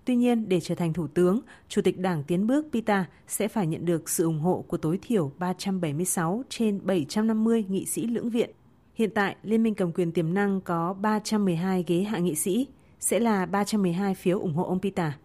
Tuy nhiên, để trở thành thủ tướng, Chủ tịch Đảng Tiến bước Pita sẽ phải nhận được sự ủng hộ của tối thiểu 376 trên 750 nghị sĩ lưỡng viện. Hiện tại, Liên minh cầm quyền tiềm năng có 312 ghế hạ nghị sĩ, sẽ là 312 phiếu ủng hộ ông Pita.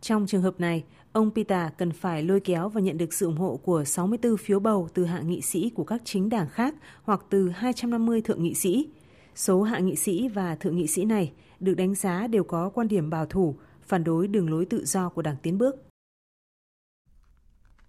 Trong trường hợp này, ông Pita cần phải lôi kéo và nhận được sự ủng hộ của 64 phiếu bầu từ hạ nghị sĩ của các chính đảng khác hoặc từ 250 thượng nghị sĩ – Số hạ nghị sĩ và thượng nghị sĩ này được đánh giá đều có quan điểm bảo thủ, phản đối đường lối tự do của Đảng Tiến bước.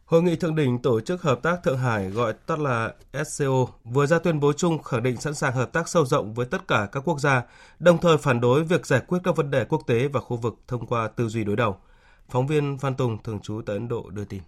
Hội nghị thượng đỉnh Tổ chức Hợp tác Thượng Hải gọi tắt là SCO vừa ra tuyên bố chung khẳng định sẵn sàng hợp tác sâu rộng với tất cả các quốc gia, đồng thời phản đối việc giải quyết các vấn đề quốc tế và khu vực thông qua tư duy đối đầu. Phóng viên Phan Tùng, thường trú tại Ấn Độ đưa tin.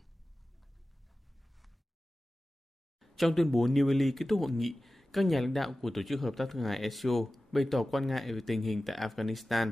Trong tuyên bố New Delhi kết thúc hội nghị, Các nhà lãnh đạo của Tổ chức Hợp tác Thương mại SCO bày tỏ quan ngại về tình hình tại Afghanistan.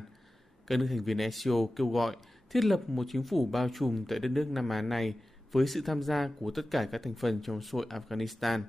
Các nước thành viên SCO kêu gọi thiết lập một chính phủ bao trùm tại đất nước Nam Á này với sự tham gia của tất cả các thành phần trong xã hội Afghanistan.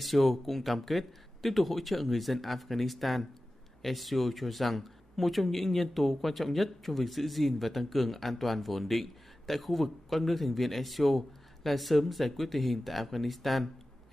SCO cũng cam kết tiếp tục hỗ trợ người dân Afghanistan. SCO cho rằng một trong những nhân tố quan trọng nhất trong việc giữ gìn và tăng cường an toàn và ổn định tại khu vực các nước thành viên SCO là sớm giải quyết tình hình tại Afghanistan.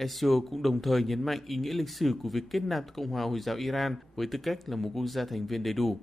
SCO cũng đồng thời nhấn mạnh ý nghĩa lịch sử của việc kết nạp Cộng hòa Hồi giáo Iran với tư cách là một quốc gia thành viên đầy đủ.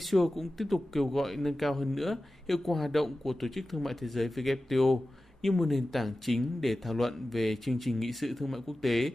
SCO cũng tiếp tục kêu gọi nâng cao hơn nữa hiệu quả hoạt động của Tổ chức Thương mại Thế giới WTO như một nền tảng chính để thảo luận về chương trình nghị sự thương mại quốc tế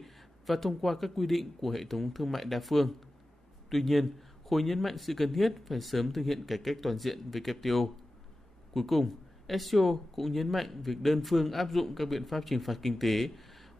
và thông qua các quy định của hệ thống thương mại đa phương. Tuy nhiên, khối nhấn mạnh sự cần thiết phải sớm thực hiện cải cách toàn diện WTO. Cuối cùng, SCO cũng nhấn mạnh việc đơn phương áp dụng các biện pháp trừng phạt kinh tế,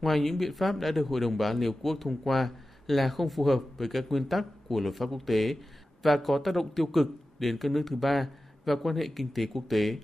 ngoài những biện pháp đã được Hội đồng Bảo an Liên Hợp Quốc thông qua là không phù hợp với các nguyên tắc của luật pháp quốc tế và có tác động tiêu cực đến các nước thứ ba và quan hệ kinh tế quốc tế.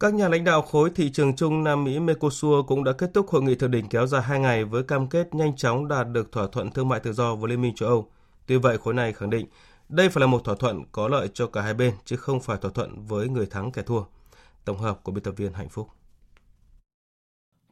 Các nhà lãnh đạo khối thị trường chung Nam Mỹ Mercosur cũng đã kết thúc hội nghị thượng đỉnh kéo dài 2 ngày với cam kết nhanh chóng đạt được thỏa thuận thương mại tự do với Liên minh châu Âu. Tuy vậy, khối này khẳng định đây phải là một thỏa thuận có lợi cho cả hai bên, chứ không phải thỏa thuận với người thắng kẻ thua. Tổng hợp của biên tập viên Hạnh Phúc.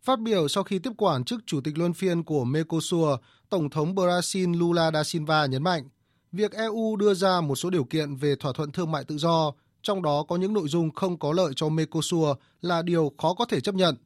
Phát biểu sau khi tiếp quản chức chủ tịch luân phiên của Mercosur, Tổng thống Brazil Lula da Silva nhấn mạnh, việc EU đưa ra một số điều kiện về thỏa thuận thương mại tự do, trong đó có những nội dung không có lợi cho Mercosur là điều khó có thể chấp nhận.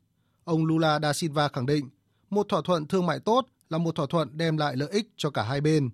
Ông Lula da Silva khẳng định, một thỏa thuận thương mại tốt là một thỏa thuận đem lại lợi ích cho cả hai bên.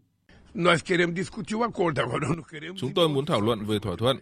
Chúng tôi muốn thảo luận về thỏa thuận,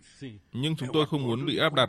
nhưng chúng tôi không muốn bị áp đặt.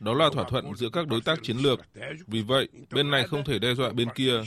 Đó là thỏa thuận giữa các đối tác chiến lược. Vì vậy, bên này không thể đe dọa bên kia.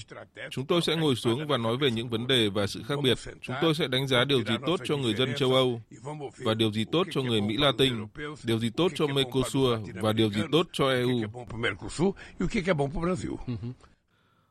Chúng tôi sẽ ngồi xuống và nói về những vấn đề và sự khác biệt. Chúng tôi sẽ đánh giá điều gì tốt cho người dân châu Âu và điều gì tốt cho người Mỹ Latin, điều gì tốt cho Mercosur và điều gì tốt cho EU.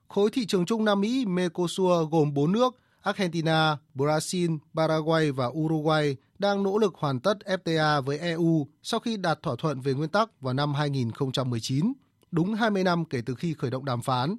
Khối thị trường chung Nam Mỹ Mercosur gồm 4 nước Argentina, Brazil, Paraguay và Uruguay đang nỗ lực hoàn tất FTA với EU sau khi đạt thỏa thuận về nguyên tắc vào năm 2019, đúng 20 năm kể từ khi khởi động đàm phán.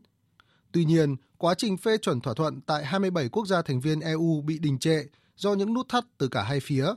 Tuy nhiên, quá trình phê chuẩn thỏa thuận tại 27 quốc gia thành viên EU bị đình trệ do những nút thắt từ cả hai phía.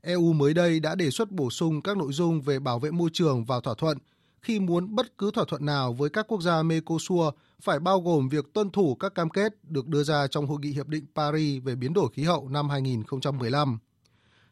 EU mới đây đã đề xuất bổ sung các nội dung về bảo vệ môi trường vào thỏa thuận khi muốn bất cứ thỏa thuận nào với các quốc gia Mercosur phải bao gồm việc tuân thủ các cam kết được đưa ra trong Hội nghị Hiệp định Paris về biến đổi khí hậu năm 2015.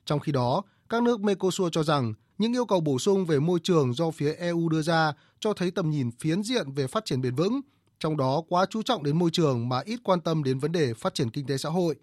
Trong khi đó, các nước Mercosur cho rằng những yêu cầu bổ sung về môi trường do phía EU đưa ra cho thấy tầm nhìn phiến diện về phát triển bền vững, trong đó quá chú trọng đến môi trường mà ít quan tâm đến vấn đề phát triển kinh tế xã hội.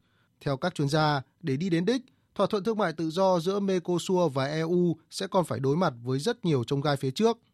Theo các chuyên gia, để đi đến đích, thỏa thuận thương mại tự do giữa Mercosur và EU sẽ còn phải đối mặt với rất nhiều trông gai phía trước –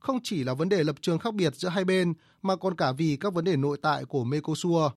không chỉ là vấn đề lập trường khác biệt giữa hai bên mà còn cả vì các vấn đề nội tại của Mercosur.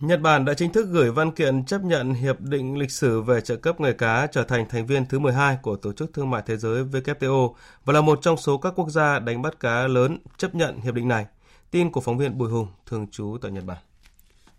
Nhật Bản đã chính thức gửi văn kiện chấp nhận hiệp định lịch sử về trợ cấp nghề cá trở thành thành viên thứ 12 của Tổ chức Thương mại Thế giới WTO và là một trong số các quốc gia đánh bắt cá lớn chấp nhận hiệp định này. Tin của phóng viên Bùi Hùng, thường trú tại Nhật Bản.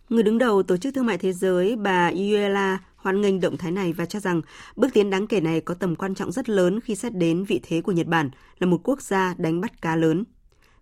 Người đứng đầu Tổ chức Thương mại Thế giới bà Yuela hoan nghênh động thái này và cho rằng bước tiến đáng kể này có tầm quan trọng rất lớn khi xét đến vị thế của Nhật Bản là một quốc gia đánh bắt cá lớn.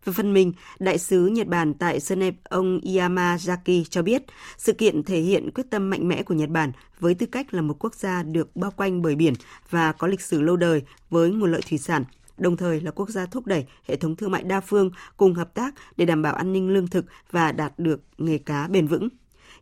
Về phần mình, Đại sứ Nhật Bản tại Geneva ông Yamazaki cho biết sự kiện thể hiện quyết tâm mạnh mẽ của Nhật Bản với tư cách là một quốc gia được bao quanh bởi biển và có lịch sử lâu đời với nguồn lợi thủy sản, đồng thời là quốc gia thúc đẩy hệ thống thương mại đa phương cùng hợp tác để đảm bảo an ninh lương thực và đạt được nghề cá bền vững.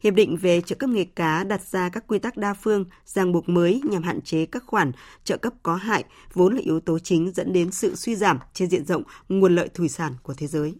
Hiệp định về trợ cấp nghề cá đặt ra các quy tắc đa phương, ràng buộc mới nhằm hạn chế các khoản trợ cấp có hại, vốn là yếu tố chính dẫn đến sự suy giảm trên diện rộng nguồn lợi thủy sản của thế giới.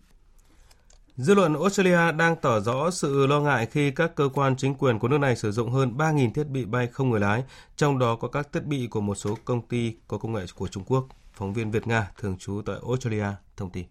Dư luận Australia đang tỏ rõ sự lo ngại khi các cơ quan chính quyền của nước này sử dụng hơn 3.000 thiết bị bay không người lái, trong đó có các thiết bị của một số công ty có công nghệ của Trung Quốc. Phóng viên Việt Nga thường trú tại Australia thông tin.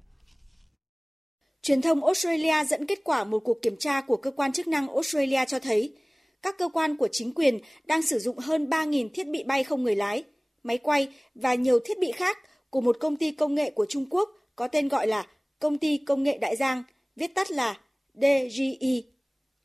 Truyền thông Australia dẫn kết quả một cuộc kiểm tra của cơ quan chức năng Australia cho thấy các cơ quan của chính quyền đang sử dụng hơn 3.000 thiết bị bay không người lái, máy quay và nhiều thiết bị khác của một công ty công nghệ của Trung Quốc có tên gọi là Công ty Công nghệ Đại Giang, viết tắt là DGE.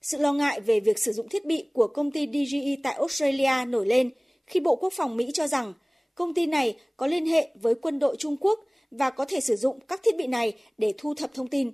Sự lo ngại về việc sử dụng thiết bị của công ty DGE tại Australia nổi lên khi Bộ Quốc phòng Mỹ cho rằng công ty này có liên hệ với quân đội Trung Quốc và có thể sử dụng các thiết bị này để thu thập thông tin.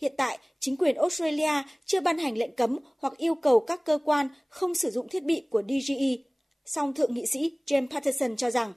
Hiện tại, chính quyền Australia chưa ban hành lệnh cấm hoặc yêu cầu các cơ quan không sử dụng thiết bị của DGE. Song Thượng nghị sĩ James Patterson cho rằng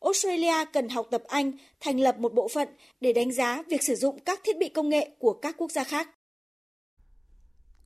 Australia cần học tập Anh thành lập một bộ phận để đánh giá việc sử dụng các thiết bị công nghệ của các quốc gia khác.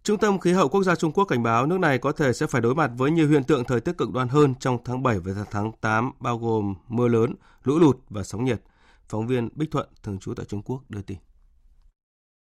Trung tâm Khí hậu Quốc gia Trung Quốc cảnh báo nước này có thể sẽ phải đối mặt với nhiều hiện tượng thời tiết cực đoan hơn trong tháng 7 và tháng 8, bao gồm mưa lớn, lũ lụt và sóng nhiệt. Phóng viên Bích Thuận, thường trú tại Trung Quốc, đưa tin.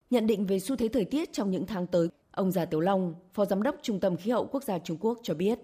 Nhận định về xu thế thời tiết trong những tháng tới, ông Già Tiểu Long, Phó Giám đốc Trung tâm Khí hậu Quốc gia Trung Quốc cho biết.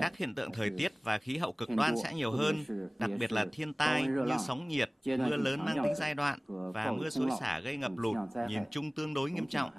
Các hiện tượng thời tiết và khí hậu cực đoan sẽ nhiều hơn, đặc biệt là thiên tai như sóng nhiệt, mưa lớn mang tính giai đoạn và mưa xối xả gây ngập lụt, nhìn chung tương đối nghiêm trọng.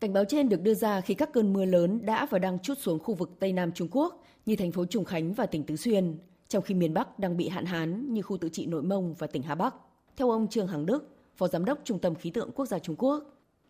Cảnh báo trên được đưa ra khi các cơn mưa lớn đã và đang chút xuống khu vực Tây Nam Trung Quốc như thành phố Trùng Khánh và tỉnh Tứ Xuyên, trong khi miền Bắc đang bị hạn hán như khu tự trị Nội Mông và tỉnh Hà Bắc. Theo ông Trương Hằng Đức, Phó Giám đốc Trung tâm Khí tượng Quốc gia Trung Quốc,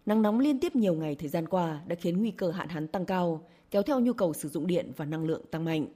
nắng nóng liên tiếp nhiều ngày thời gian qua đã khiến nguy cơ hạn hán tăng cao, kéo theo nhu cầu sử dụng điện và năng lượng tăng mạnh.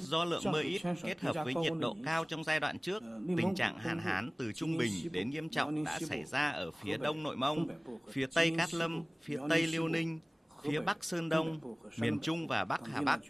Do lượng mưa ít kết hợp với nhiệt độ cao trong giai đoạn trước, tình trạng hạn hán từ trung bình đến nghiêm trọng đã xảy ra ở phía đông Nội Mông, phía tây Cát Lâm, phía tây Liêu Ninh, phía Bắc Sơn Đông, miền Trung và Bắc Hà Bắc,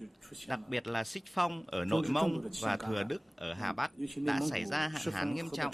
đặc biệt là Xích Phong ở Nội Mông và Thừa Đức ở Hà Bắc đã xảy ra hạn hán nghiêm trọng.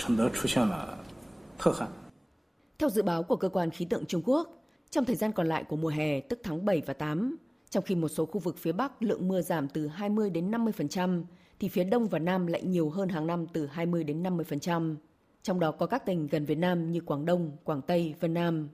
Theo dự báo của cơ quan khí tượng Trung Quốc, trong thời gian còn lại của mùa hè, tức tháng 7 và 8, trong khi một số khu vực phía Bắc lượng mưa giảm từ 20 đến 50%, thì phía Đông và Nam lại nhiều hơn hàng năm từ 20 đến 50%. Trong đó có các tỉnh gần Việt Nam như Quảng Đông, Quảng Tây, Vân Nam.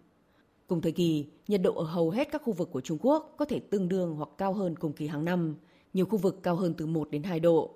Cùng thời kỳ, nhiệt độ ở hầu hết các khu vực của Trung Quốc có thể tương đương hoặc cao hơn cùng kỳ hàng năm, nhiều khu vực cao hơn từ 1 đến 2 độ.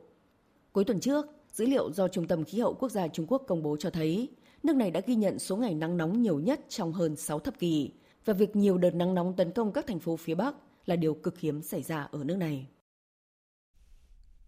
Cuối tuần trước, dữ liệu do Trung tâm Khí hậu Quốc gia Trung Quốc công bố cho thấy, nước này đã ghi nhận số ngày nắng nóng nhiều nhất trong hơn 6 thập kỷ, và việc nhiều đợt nắng nóng tấn công các thành phố phía Bắc là điều cực hiếm xảy ra ở nước này.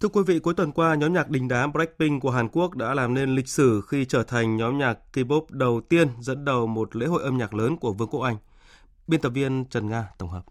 Thưa quý vị, cuối tuần qua, nhóm nhạc đình đám Blackpink của Hàn Quốc đã làm nên lịch sử khi trở thành nhóm nhạc K-pop đầu tiên dẫn đầu một lễ hội âm nhạc lớn của Vương quốc Anh. Biên tập viên Trần Nga tổng hợp.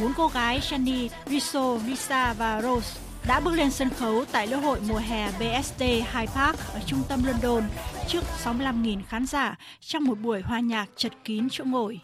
Bốn cô gái Shani, Riso, Lisa và Rose đã bước lên sân khấu tại lễ hội mùa hè BST Hyde Park ở trung tâm London trước 65.000 khán giả trong một buổi hoa nhạc chật kín chỗ ngồi.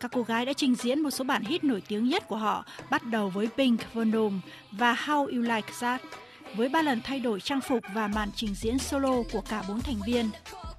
Các cô gái đã trình diễn một số bản hit nổi tiếng nhất của họ, bắt đầu với Pink, Venom và How You Like That, với ba lần thay đổi trang phục và màn trình diễn solo của cả bốn thành viên.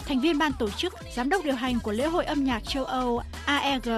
Thành viên ban tổ chức, giám đốc điều hành của lễ hội âm nhạc châu Âu AEG,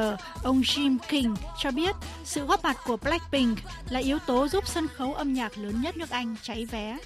ông Jim King cho biết sự góp mặt của Blackpink là yếu tố giúp sân khấu âm nhạc lớn nhất nước Anh cháy vé.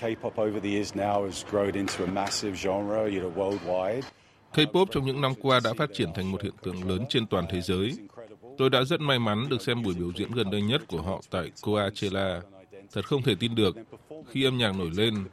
K-pop over the years now has grown into a massive genre, you know, worldwide. K-pop trong những năm qua đã phát triển thành một hiện tượng lớn trên toàn thế giới. Tôi đã rất may mắn được xem buổi biểu diễn gần đây nhất của họ tại Coachella. Thật không thể tin được, khi âm nhạc nổi lên,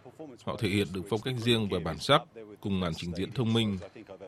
họ thể hiện được phong cách riêng và bản sắc cùng màn trình diễn thông minh.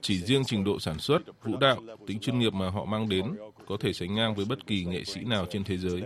Chỉ riêng trình độ sản xuất, vũ đạo, tính chuyên nghiệp mà họ mang đến có thể sánh ngang với bất kỳ nghệ sĩ nào trên thế giới.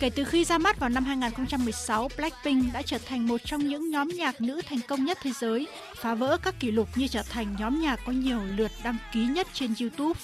Kể từ khi ra mắt vào năm 2016, Blackpink đã trở thành một trong những nhóm nhạc nữ thành công nhất thế giới, phá vỡ các kỷ lục như trở thành nhóm nhạc có nhiều lượt đăng ký nhất trên YouTube.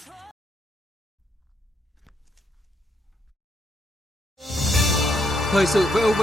Thời sự VOV,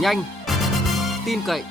nhanh, tin cậy,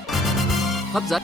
hấp dẫn.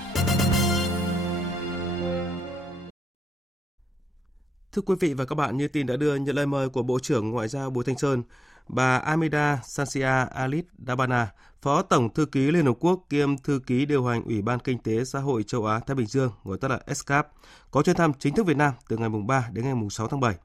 Thưa quý vị và các bạn, như tin đã đưa nhận lời mời của Bộ trưởng Ngoại giao Bùi Thanh Sơn, bà Amida Sansia Alit Dabana, Phó Tổng Thư ký Liên Hợp Quốc kiêm Thư ký điều hành Ủy ban Kinh tế Xã hội Châu Á Thái Bình Dương, gọi tắt là ESCAP, có chuyến thăm chính thức Việt Nam từ ngày 3 đến ngày 6 tháng 7.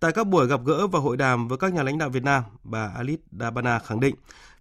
Tại các buổi gặp gỡ và hội đàm với các nhà lãnh đạo Việt Nam, bà Alit Dabana khẳng định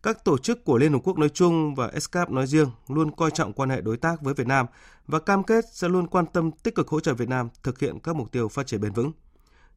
các tổ chức của Liên Hợp Quốc nói chung và ESCAP nói riêng luôn coi trọng quan hệ đối tác với Việt Nam và cam kết sẽ luôn quan tâm tích cực hỗ trợ Việt Nam thực hiện các mục tiêu phát triển bền vững.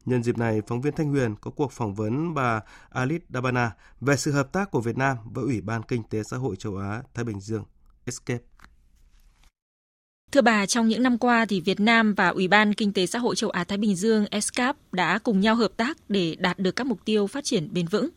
Nhân dịp này, phóng viên Thanh Huyền có cuộc phỏng vấn bà Alit Dabana về sự hợp tác của Việt Nam với Ủy ban Kinh tế Xã hội Châu Á Thái Bình Dương ESCAP. Thưa bà, trong những năm qua thì Việt Nam và Ủy ban Kinh tế Xã hội Châu Á Thái Bình Dương ESCAP đã cùng nhau hợp tác để đạt được các mục tiêu phát triển bền vững.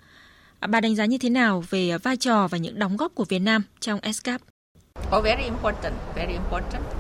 Bà đánh giá như thế nào về vai trò và những đóng góp của Việt Nam trong ESCAP?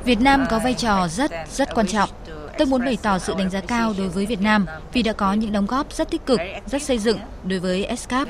Việt Nam có vai trò rất rất quan trọng. Tôi muốn bày tỏ sự đánh giá cao đối với Việt Nam vì đã có những đóng góp rất tích cực, rất xây dựng đối với ESCAP.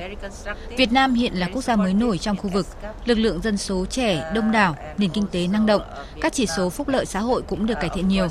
Việt Nam hiện là quốc gia mới nổi trong khu vực, lực lượng dân số trẻ, đông đảo, nền kinh tế năng động, các chỉ số phúc lợi xã hội cũng được cải thiện nhiều.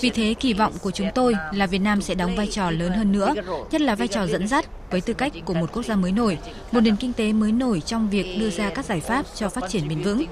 Vì thế, kỳ vọng của chúng tôi là Việt Nam sẽ đóng vai trò lớn hơn nữa, nhất là vai trò dẫn dắt với tư cách của một quốc gia mới nổi, một nền kinh tế mới nổi trong việc đưa ra các giải pháp cho phát triển bền vững.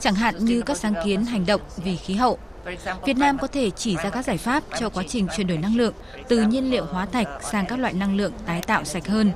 Chẳng hạn như các sáng kiến hành động vì khí hậu, Việt Nam có thể chỉ ra các giải pháp cho quá trình chuyển đổi năng lượng từ nhiên liệu hóa thạch sang các loại năng lượng tái tạo sạch hơn.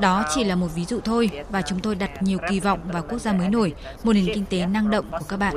Đó chỉ là một ví dụ thôi và chúng tôi đặt nhiều kỳ vọng vào quốc gia mới nổi, một nền kinh tế năng động của các bạn.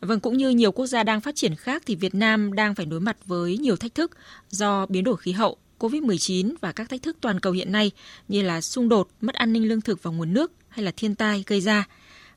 Vâng, cũng như nhiều quốc gia đang phát triển khác thì Việt Nam đang phải đối mặt với nhiều thách thức do biến đổi khí hậu, COVID-19 và các thách thức toàn cầu hiện nay như là xung đột, mất an ninh lương thực và nguồn nước hay là thiên tai gây ra.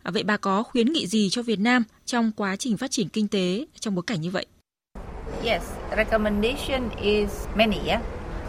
À, vậy bà có khuyến nghị gì cho Việt Nam trong quá trình phát triển kinh tế trong bối cảnh như vậy? Yes, recommendation is many, yeah?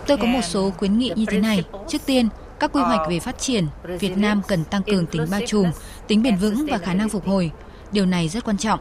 Tôi có một số khuyến nghị như thế này. Trước tiên, các quy hoạch về phát triển, Việt Nam cần tăng cường tính bao trùm, tính bền vững và khả năng phục hồi. Điều này rất quan trọng.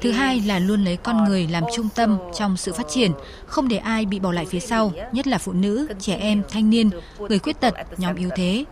Thứ hai là luôn lấy con người làm trung tâm trong sự phát triển, không để ai bị bỏ lại phía sau, nhất là phụ nữ, trẻ em, thanh niên, người khuyết tật, nhóm yếu thế.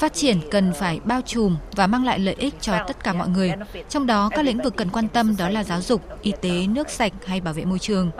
Phát triển cần phải bao trùm và mang lại lợi ích cho tất cả mọi người. Trong đó, các lĩnh vực cần quan tâm đó là giáo dục, y tế, nước sạch hay bảo vệ môi trường.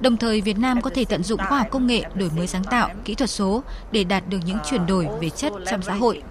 Đồng thời, Việt Nam có thể tận dụng khoa học công nghệ, đổi mới sáng tạo, kỹ thuật số để đạt được những chuyển đổi về chất trong xã hội.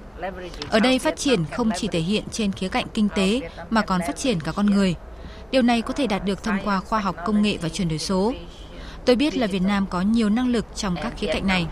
Ở đây phát triển không chỉ thể hiện trên khía cạnh kinh tế mà còn phát triển cả con người. Điều này có thể đạt được thông qua khoa học công nghệ và chuyển đổi số. Tôi biết là Việt Nam có nhiều năng lực trong các khía cạnh này.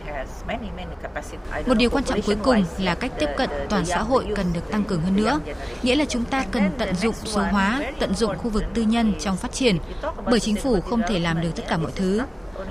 Một điều quan trọng cuối cùng là cách tiếp cận toàn xã hội cần được tăng cường hơn nữa, nghĩa là chúng ta cần tận dụng số hóa, tận dụng khu vực tư nhân trong phát triển, bởi chính phủ không thể làm được tất cả mọi thứ.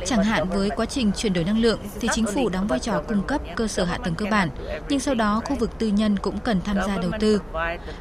Chẳng hạn với quá trình chuyển đổi năng lượng thì chính phủ đóng vai trò cung cấp cơ sở hạ tầng cơ bản, nhưng sau đó khu vực tư nhân cũng cần tham gia đầu tư.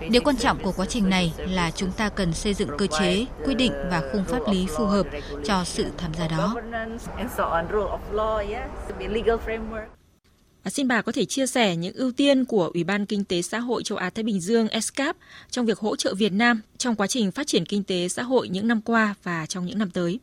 Điều quan trọng của quá trình này là chúng ta cần xây dựng cơ chế, quy định và khung pháp lý phù hợp cho sự tham gia đó. À, xin bà có thể chia sẻ những ưu tiên của Ủy ban Kinh tế Xã hội châu Á Thái Bình Dương ESCAP trong việc hỗ trợ Việt Nam trong quá trình phát triển kinh tế xã hội những năm qua và trong những năm tới.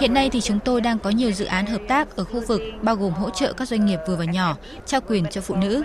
Hiện nay thì chúng tôi đang có nhiều dự án hợp tác ở khu vực bao gồm hỗ trợ các doanh nghiệp vừa và nhỏ, trao quyền cho phụ nữ.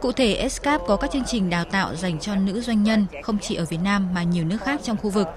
Cụ thể, ESCAP có các chương trình đào tạo dành cho nữ doanh nhân không chỉ ở Việt Nam mà nhiều nước khác trong khu vực.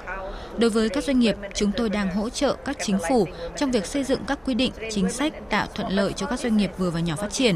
Đối với các doanh nghiệp, chúng tôi đang hỗ trợ các chính phủ trong việc xây dựng các quy định, chính sách tạo thuận lợi cho các doanh nghiệp vừa và nhỏ phát triển.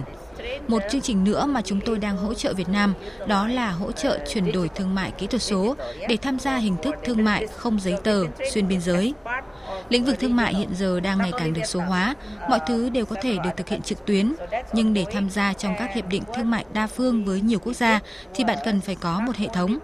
Một chương trình nữa mà chúng tôi đang hỗ trợ Việt Nam đó là hỗ trợ chuyển đổi thương mại kỹ thuật số để tham gia hình thức thương mại không giấy tờ xuyên biên giới. Lĩnh vực thương mại hiện giờ đang ngày càng được số hóa, mọi thứ đều có thể được thực hiện trực tuyến, nhưng để tham gia trong các hiệp định thương mại đa phương với nhiều quốc gia thì bạn cần phải có một hệ thống.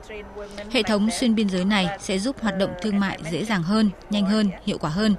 Hệ thống xuyên biên giới này sẽ giúp hoạt động thương mại dễ dàng hơn, nhanh hơn, hiệu quả hơn.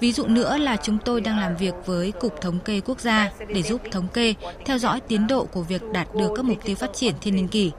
Ví dụ nữa là chúng tôi đang làm việc với Cục Thống kê Quốc gia để giúp thống kê, theo dõi tiến độ của việc đạt được các mục tiêu phát triển thiên niên kỷ.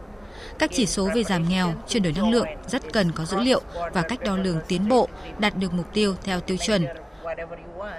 Các chỉ số về giảm nghèo, chuyển đổi năng lượng rất cần có dữ liệu và cách đo lường tiến bộ, đạt được mục tiêu theo tiêu chuẩn.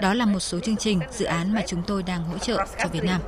Đó là một số chương trình, dự án mà chúng tôi đang hỗ trợ cho Việt Nam.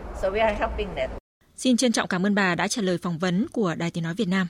Xin trân trọng cảm ơn bà đã trả lời phỏng vấn của Đài Tiếng Nói Việt Nam.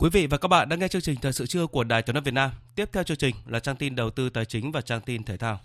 Quý vị và các bạn đang nghe chương trình Thời sự trưa của Đài Tiếng nói Việt Nam. Tiếp theo chương trình là trang tin đầu tư tài chính và trang tin thể thao.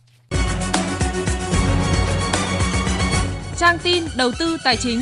Trang tin đầu tư tài chính.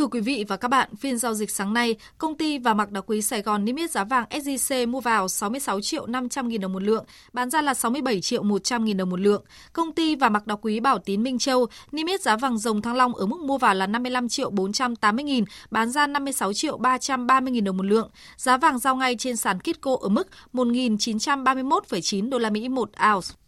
Thưa quý vị và các bạn, phiên giao dịch sáng nay, công ty và mặc đá quý Sài Gòn niêm yết giá vàng SJC mua vào 66 triệu 500 nghìn đồng một lượng, bán ra là 67 triệu 100 nghìn đồng một lượng. Công ty và mặc đá quý Bảo Tín Minh Châu niêm yết giá vàng rồng thăng long ở mức mua vào là 55 triệu 480 nghìn, bán ra 56 triệu 330 nghìn đồng một lượng. Giá vàng giao ngay trên sàn Kitco ở mức 1.931,9 đô la Mỹ một ounce.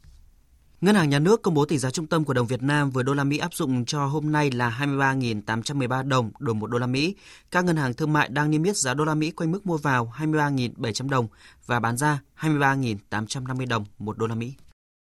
Ngân hàng Nhà nước công bố tỷ giá trung tâm của đồng Việt Nam với đô la Mỹ áp dụng cho hôm nay là 23.813 đồng đổi 1 đô la Mỹ. Các ngân hàng thương mại đang niêm yết giá đô la Mỹ quanh mức mua vào 23.700 đồng và bán ra 23.850 đồng 1 đô la Mỹ.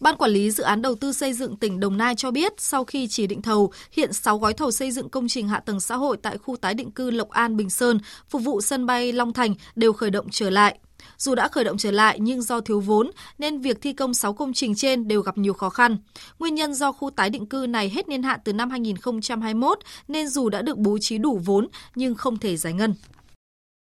Ban quản lý dự án đầu tư xây dựng tỉnh Đồng Nai cho biết, sau khi chỉ định thầu, hiện 6 gói thầu xây dựng công trình hạ tầng xã hội tại khu tái định cư Lộc An Bình Sơn phục vụ sân bay Long Thành đều khởi động trở lại. Dù đã khởi động trở lại nhưng do thiếu vốn nên việc thi công 6 công trình trên đều gặp nhiều khó khăn. Nguyên nhân do khu tái định cư này hết niên hạn từ năm 2021 nên dù đã được bố trí đủ vốn nhưng không thể giải ngân.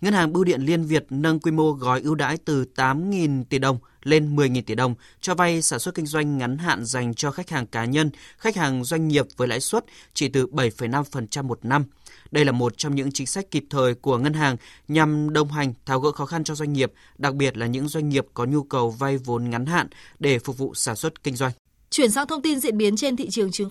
Ngân hàng Bưu điện Liên Việt nâng quy mô gói ưu đãi từ 8.000 tỷ đồng lên 10.000 tỷ đồng cho vay sản xuất kinh doanh ngắn hạn dành cho khách hàng cá nhân, khách hàng doanh nghiệp với lãi suất chỉ từ 7,5% một năm. Đây là một trong những chính sách kịp thời của ngân hàng nhằm đồng hành tháo gỡ khó khăn cho doanh nghiệp, đặc biệt là những doanh nghiệp có nhu cầu vay vốn ngắn hạn để phục vụ sản xuất kinh doanh. Chuyển sang thông tin diễn biến trên thị trường chứng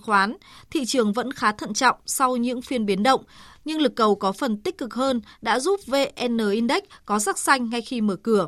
khoán, thị trường vẫn khá thận trọng sau những phiên biến động, nhưng lực cầu có phần tích cực hơn đã giúp VN Index có sắc xanh ngay khi mở cửa.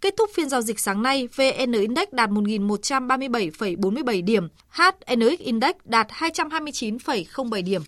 Kết thúc phiên giao dịch sáng nay, VN Index đạt 1.137,47 điểm, HNX Index đạt 229,07 điểm.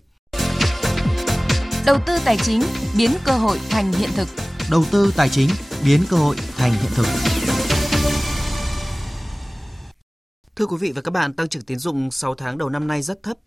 Đầu tư tài chính biến cơ hội thành hiện thực. Đầu tư tài chính biến cơ hội thành hiện thực. Thưa quý vị và các bạn, tăng trưởng tín dụng 6 tháng đầu năm nay rất thấp.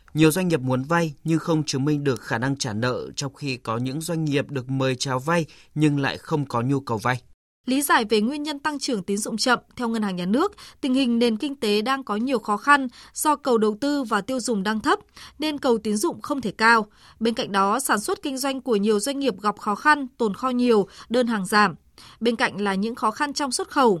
Nhiều doanh nghiệp muốn vay nhưng không chứng minh được khả năng trả nợ trong khi có những doanh nghiệp được mời chào vay nhưng lại không có nhu cầu vay. Lý giải về nguyên nhân tăng trưởng tín dụng chậm, theo Ngân hàng Nhà nước, tình hình nền kinh tế đang có nhiều khó khăn do cầu đầu tư và tiêu dùng đang thấp, nên cầu tín dụng không thể cao. Bên cạnh đó, sản xuất kinh doanh của nhiều doanh nghiệp gặp khó khăn, tồn kho nhiều, đơn hàng giảm. Bên cạnh là những khó khăn trong xuất khẩu.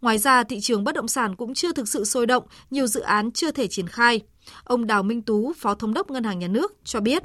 Ngoài ra, thị trường bất động sản cũng chưa thực sự sôi động, nhiều dự án chưa thể triển khai. Ông Đào Minh Tú, Phó Thống đốc Ngân hàng Nhà nước cho biết.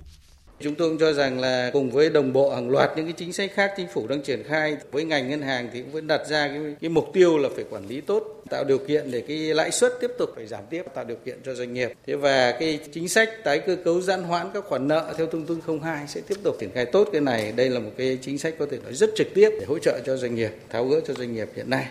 Chúng tôi cũng cho rằng là cùng với đồng bộ hàng loạt những cái chính sách khác chính phủ đang triển khai với ngành ngân hàng thì cũng vẫn đặt ra cái, cái mục tiêu là phải quản lý tốt, tạo điều kiện để cái lãi suất tiếp tục phải giảm tiếp, tạo điều kiện cho doanh nghiệp. Thế và cái chính sách tái cơ cấu giãn hoãn các khoản nợ theo thông tư 02 sẽ tiếp tục triển khai tốt cái này. Đây là một cái chính sách có thể nói rất trực tiếp để hỗ trợ cho doanh nghiệp, tháo gỡ cho doanh nghiệp hiện nay.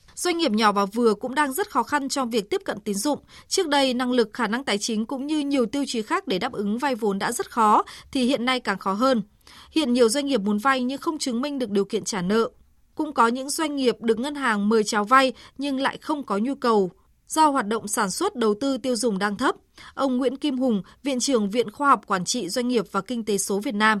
Doanh nghiệp nhỏ và vừa cũng đang rất khó khăn trong việc tiếp cận tín dụng. Trước đây, năng lực khả năng tài chính cũng như nhiều tiêu chí khác để đáp ứng vay vốn đã rất khó, thì hiện nay càng khó hơn. Hiện nhiều doanh nghiệp muốn vay nhưng không chứng minh được điều kiện trả nợ. Cũng có những doanh nghiệp được ngân hàng mời chào vay nhưng lại không có nhu cầu do hoạt động sản xuất đầu tư tiêu dùng đang thấp. Ông Nguyễn Kim Hùng, Viện trưởng Viện Khoa học Quản trị Doanh nghiệp và Kinh tế số Việt Nam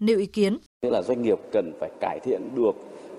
nêu ý kiến. Tức là doanh nghiệp cần phải cải thiện được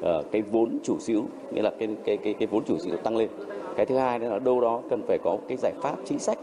uh, cái vốn chủ sở hữu nghĩa là cái cái cái cái vốn chủ sở hữu tăng lên. Cái thứ hai nữa là đâu đó cần phải có cái giải pháp chính sách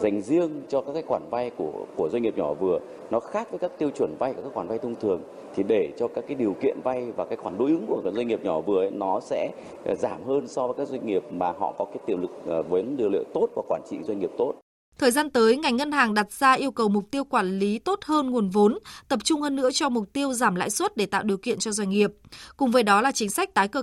dành riêng cho các cái khoản vay của của doanh nghiệp nhỏ vừa. Nó khác với các tiêu chuẩn vay của các khoản vay thông thường. Thì để cho các cái điều kiện vay và cái khoản đối ứng của các doanh nghiệp nhỏ vừa ấy, nó sẽ ờ, giảm hơn so với các doanh nghiệp mà họ có cái tiềm lực ờ, với điều liệu tốt và quản trị doanh nghiệp tốt. Thời gian tới, ngành ngân hàng đặt ra yêu cầu mục tiêu quản lý tốt hơn nguồn vốn, tập trung hơn nữa cho mục tiêu giảm lãi suất để tạo điều kiện cho doanh nghiệp. Cùng với đó là chính sách tái cơ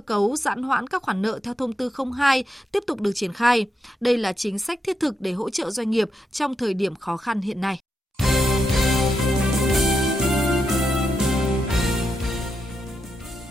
cấu, giãn hoãn các khoản nợ theo thông tư 02 tiếp tục được triển khai. Đây là chính sách thiết thực để hỗ trợ doanh nghiệp trong thời điểm khó khăn hiện nay.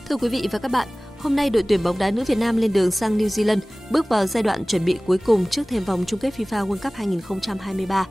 Thưa quý vị và các bạn, Hôm nay đội tuyển bóng đá nữ Việt Nam lên đường sang New Zealand, bước vào giai đoạn chuẩn bị cuối cùng trước thềm vòng chung kết FIFA World Cup 2023.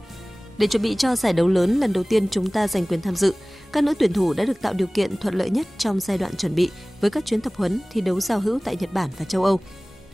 Để chuẩn bị cho giải đấu lớn lần đầu tiên chúng ta giành quyền tham dự, các nữ tuyển thủ đã được tạo điều kiện thuận lợi nhất trong giai đoạn chuẩn bị với các chuyến tập huấn thi đấu giao hữu tại Nhật Bản và châu Âu.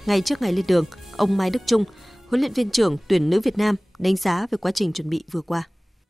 Ngay trước ngày lên đường, ông Mai Đức Trung, huấn luyện viên trưởng tuyển nữ Việt Nam đánh giá về quá trình chuẩn bị vừa qua.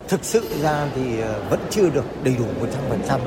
Thực sự ra thì ờ, vẫn chưa được đầy đủ 100%. À,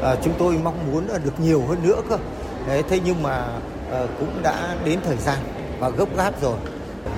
ờ, chúng tôi mong muốn được nhiều hơn nữa cơ thế nhưng mà uh, cũng đã đến thời gian và gấp gáp rồi.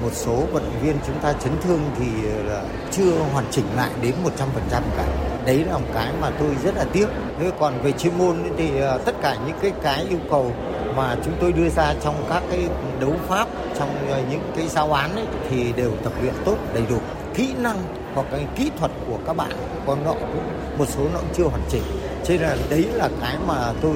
Một số vận động viên chúng ta chấn thương thì là chưa hoàn chỉnh lại đến 100% cả. Đấy là một cái mà tôi rất là tiếc. Thế còn về chuyên môn thì uh, tất cả những cái cái yêu cầu mà chúng tôi đưa ra trong các cái đấu pháp trong những cái giáo án ấy, thì đều tập luyện tốt đầy đủ kỹ năng hoặc cái kỹ thuật của các bạn còn nó cũng một số nó cũng chưa hoàn chỉnh cho nên là đấy là cái mà tôi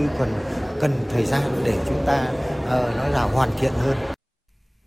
cần cần thời gian để chúng ta uh, nói là hoàn thiện hơn.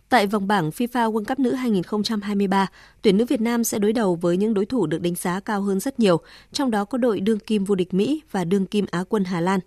Tại vòng bảng FIFA World Cup nữ 2023, tuyển nữ Việt Nam sẽ đối đầu với những đối thủ được đánh giá cao hơn rất nhiều, trong đó có đội đương kim vô địch Mỹ và đương kim Á quân Hà Lan.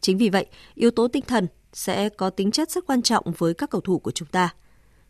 Chính vì vậy, yếu tố tinh thần sẽ có tính chất rất quan trọng với các cầu thủ của chúng ta.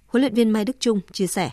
Huấn luyện viên Mai Đức Trung chia sẻ.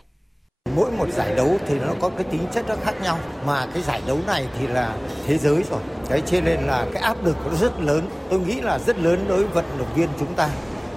Mỗi một giải đấu thì nó có cái tính chất nó khác nhau mà cái giải đấu này thì là thế giới rồi. Đấy cho nên là cái áp lực nó rất lớn. Tôi nghĩ là rất lớn đối với vận động viên chúng ta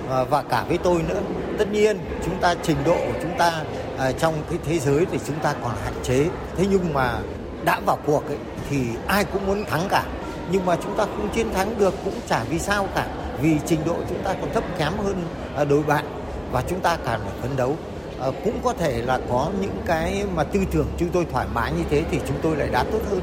ờ, và cả với tôi nữa. Tất nhiên chúng ta trình độ của chúng ta à, trong cái thế giới thì chúng ta còn hạn chế. Thế nhưng mà đã vào cuộc ấy, thì ai cũng muốn thắng cả. Nhưng mà chúng ta không chiến thắng được cũng chả vì sao cả vì trình độ chúng ta còn thấp kém hơn ờ, đối bạn và chúng ta càng phải phấn đấu Ờ, cũng có thể là có những cái mà tư tưởng chúng tôi thoải mái như thế thì chúng tôi lại đá tốt hơn.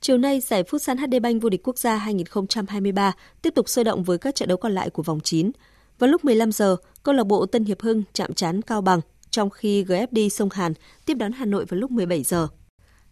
Chiều nay, giải Futsal HD Bank vô địch quốc gia 2023 tiếp tục sôi động với các trận đấu còn lại của vòng 9. Vào lúc 15 giờ, câu lạc bộ Tân Hiệp Hưng chạm trán Cao Bằng, trong khi GFD Sông Hàn tiếp đón Hà Nội vào lúc 17 giờ.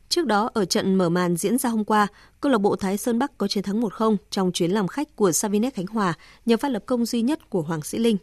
Trước đó, ở trận mở màn diễn ra hôm qua, câu lạc bộ Thái Sơn Bắc có chiến thắng 1-0 trong chuyến làm khách của Savinex Khánh Hòa nhờ phát lập công duy nhất của Hoàng Sĩ Linh.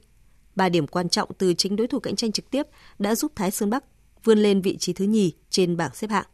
Ba điểm quan trọng từ chính đối thủ cạnh tranh trực tiếp đã giúp Thái Sơn Bắc vươn lên vị trí thứ nhì trên bảng xếp hạng.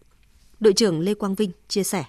Đội trưởng Lê Quang Vinh chia sẻ.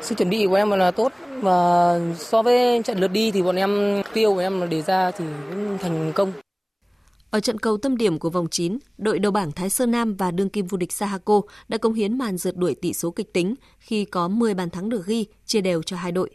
Sự chuẩn bị của em là tốt và so với trận lượt đi thì bọn em tiêu của em là đề ra thì cũng thành công. Ở trận cầu tâm điểm của vòng 9, đội đầu bảng Thái Sơn Nam và đương kim vô địch Sahako đã công hiến màn rượt đuổi tỷ số kịch tính khi có 10 bàn thắng được ghi, chia đều cho hai đội.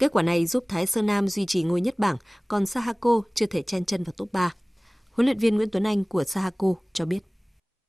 Kết quả này giúp Thái Sơn Nam duy trì ngôi nhất bảng, còn Sahako chưa thể chen chân vào top 3. Huấn luyện viên Nguyễn Tuấn Anh của Sahako cho biết.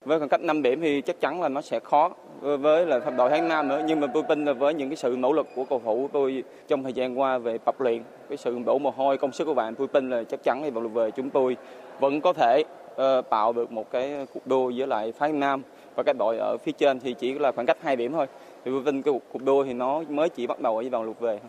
Với khoảng cách 5 điểm thì chắc chắn là nó sẽ khó với là đội Thái Nam nữa nhưng mà tôi tin là với những cái sự nỗ lực của cầu thủ tôi trong thời gian qua về tập luyện cái sự đổ mồ hôi công sức của bạn tôi tin là chắc chắn thì vòng lượt về chúng tôi vẫn có thể uh, tạo được một cái cuộc đua với lại Thái Nam và các đội ở phía trên thì chỉ là khoảng cách 2 điểm thôi thì tôi tin cái cuộc, cuộc đua thì nó mới chỉ bắt đầu ở vòng lượt về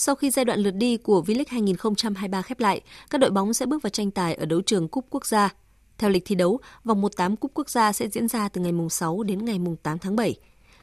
sau khi giai đoạn lượt đi của V-League 2023 khép lại, các đội bóng sẽ bước vào tranh tài ở đấu trường Cúp Quốc gia. Theo lịch thi đấu, vòng 1/8 Cúp Quốc gia sẽ diễn ra từ ngày 6 đến ngày 8 tháng 7.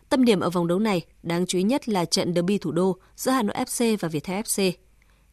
Tâm điểm ở vòng đấu này đáng chú ý nhất là trận derby thủ đô giữa Hà Nội FC và Viettel FC.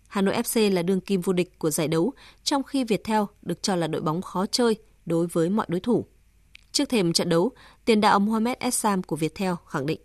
Hà Nội FC là đương kim vô địch của giải đấu, trong khi Viettel được cho là đội bóng khó chơi đối với mọi đối thủ. Trước thềm trận đấu, tiền đạo Mohamed Essam của Viettel khẳng định.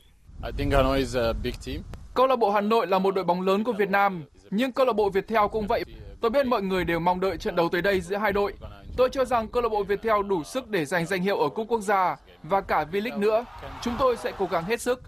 Câu lạc bộ Hà Nội là một đội bóng lớn của Việt Nam, nhưng câu lạc bộ Viettel cũng vậy. Tôi biết mọi người đều mong đợi trận đấu tới đây giữa hai đội. Tôi cho rằng câu lạc bộ Viettel đủ sức để giành danh hiệu ở cúp quốc gia và cả V-League nữa. Chúng tôi sẽ cố gắng hết sức.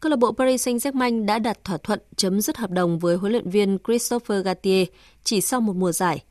Câu lạc bộ Paris Saint-Germain đã đặt thỏa thuận chấm dứt hợp đồng với huấn luyện viên Christopher Gatier chỉ sau một mùa giải.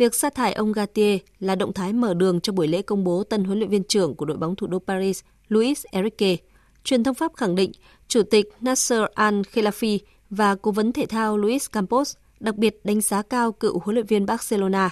Việc sa thải ông Gatier là động thái mở đường cho buổi lễ công bố tân huấn luyện viên trưởng của đội bóng thủ đô Paris, Luis Enrique. Truyền thông Pháp khẳng định, Chủ tịch Nasser Al-Khelaifi và cố vấn thể thao Luis Campos đặc biệt đánh giá cao cựu huấn luyện viên Barcelona.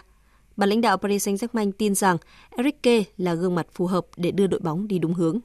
Bà lãnh đạo Paris Saint-Germain tin rằng Enrique là gương mặt phù hợp để đưa đội bóng đi đúng hướng.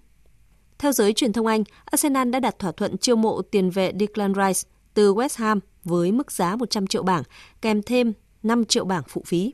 Theo giới truyền thông Anh, Arsenal đã đặt thỏa thuận chiêu mộ tiền vệ Declan Rice từ West Ham với mức giá 100 triệu bảng, kèm thêm 5 triệu bảng phụ phí.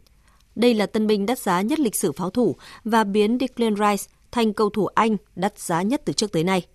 Đây là tân binh đắt giá nhất lịch sử pháo thủ và biến Declan Rice thành cầu thủ Anh đắt giá nhất từ trước tới nay.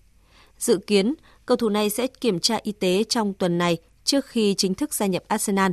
Dự kiến, cầu thủ này sẽ kiểm tra y tế trong tuần này trước khi chính thức gia nhập Arsenal.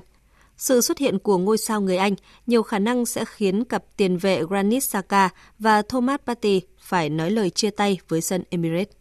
Sự xuất hiện của ngôi sao người Anh nhiều khả năng sẽ khiến cặp tiền vệ Granit Xhaka và Thomas Partey phải nói lời chia tay với sân Emirates.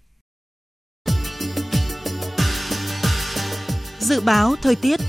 Dự báo thời tiết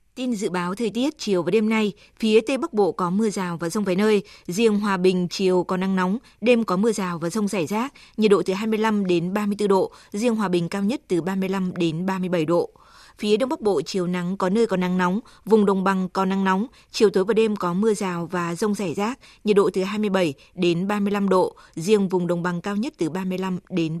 Tin dự báo thời tiết chiều và đêm nay, phía Tây Bắc Bộ có mưa rào và rông vài nơi, riêng Hòa Bình chiều có nắng nóng, đêm có mưa rào và rông rải rác, nhiệt độ từ 25 đến 34 độ, riêng Hòa Bình cao nhất từ 35 đến 37 độ. Phía Đông Bắc Bộ chiều nắng có nơi có nắng nóng, vùng đồng bằng có nắng nóng, chiều tối và đêm có mưa rào và rông rải rác, nhiệt độ từ 27 đến 35 độ, riêng vùng đồng bằng cao nhất từ 35 đến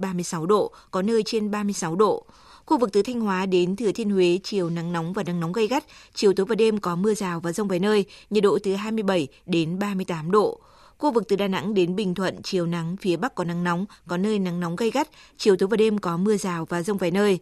36 độ, có nơi trên 36 độ. Khu vực từ Thanh Hóa đến Thừa Thiên Huế chiều nắng nóng và nắng nóng gay gắt, chiều tối và đêm có mưa rào và rông vài nơi, nhiệt độ từ 27 đến 38 độ. Khu vực từ Đà Nẵng đến Bình Thuận chiều nắng, phía Bắc có nắng nóng, có nơi nắng nóng gay gắt, chiều tối và đêm có mưa rào và rông vài nơi.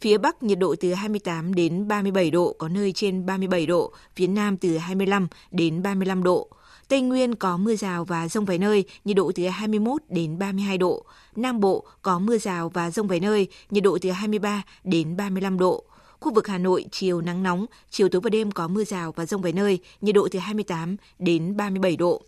Phía Bắc nhiệt độ từ 28 đến 37 độ, có nơi trên 37 độ, phía Nam từ 25 đến 35 độ. Tây Nguyên có mưa rào và rông vài nơi, nhiệt độ từ 21 đến 32 độ. Nam Bộ có mưa rào và rông vài nơi, nhiệt độ từ 23 đến 35 độ. Khu vực Hà Nội chiều nắng nóng, chiều tối và đêm có mưa rào và rông vài nơi, nhiệt độ từ 28 đến 37 độ.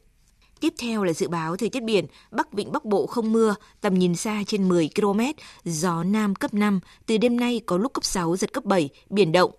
Tiếp theo là dự báo thời tiết biển, Bắc Vịnh Bắc Bộ không mưa, tầm nhìn xa trên 10 km, gió Nam cấp 5, từ đêm nay có lúc cấp 6, giật cấp 7, biển động.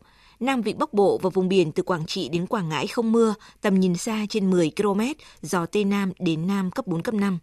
Nam Vịnh Bắc Bộ và vùng biển từ Quảng Trị đến Quảng Ngãi không mưa, tầm nhìn xa trên 10 km, gió Tây Nam đến Nam cấp 4, cấp 5.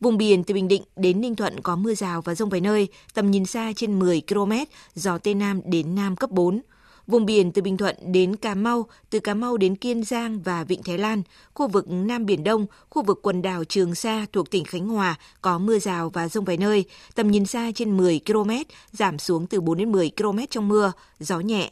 Vùng biển từ Bình Định đến Ninh Thuận có mưa rào và rông vài nơi, tầm nhìn xa trên 10 km, gió Tây Nam đến Nam cấp 4. Vùng biển từ Bình Thuận đến Cà Mau, từ Cà Mau đến Kiên Giang và Vịnh Thái Lan, khu vực Nam Biển Đông, khu vực quần đảo Trường Sa thuộc tỉnh Khánh Hòa có mưa rào và rông vài nơi, tầm nhìn xa trên 10 km, giảm xuống từ 4 đến 10 km trong mưa, gió nhẹ.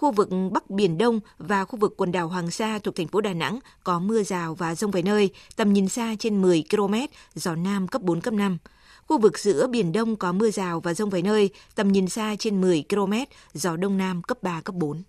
Khu vực Bắc Biển Đông và khu vực quần đảo Hoàng Sa thuộc thành phố Đà Nẵng có mưa rào và rông vài nơi, tầm nhìn xa trên 10 km, gió Nam cấp 4, cấp 5. Khu vực giữa Biển Đông có mưa rào và rông vài nơi, tầm nhìn xa trên 10 km, gió Đông Nam cấp 3, cấp 4.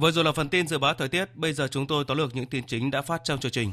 Vừa rồi là phần tin dự báo thời tiết, bây giờ chúng tôi tóm lược những tin chính đã phát trong chương trình.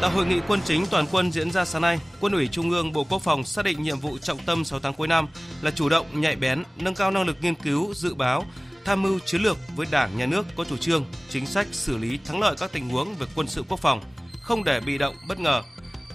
Tại hội nghị quân chính toàn quân diễn ra sáng nay, Quân ủy Trung ương Bộ Quốc phòng xác định nhiệm vụ trọng tâm 6 tháng cuối năm là chủ động, nhạy bén, nâng cao năng lực nghiên cứu, dự báo, tham mưu chiến lược với Đảng, Nhà nước có chủ trương, chính sách xử lý thắng lợi các tình huống về quân sự quốc phòng, không để bị động, bất ngờ,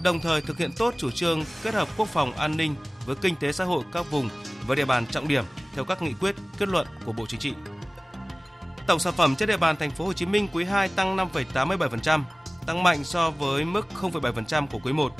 đồng thời thực hiện tốt chủ trương kết hợp quốc phòng an ninh với kinh tế xã hội các vùng và địa bàn trọng điểm theo các nghị quyết, kết luận của Bộ Chính trị. Tổng sản phẩm trên địa bàn thành phố Hồ Chí Minh quý 2 tăng 5,87%, tăng mạnh so với mức 0,7% của quý 1.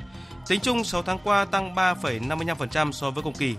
Tính chung 6 tháng qua tăng 3,55% so với cùng kỳ.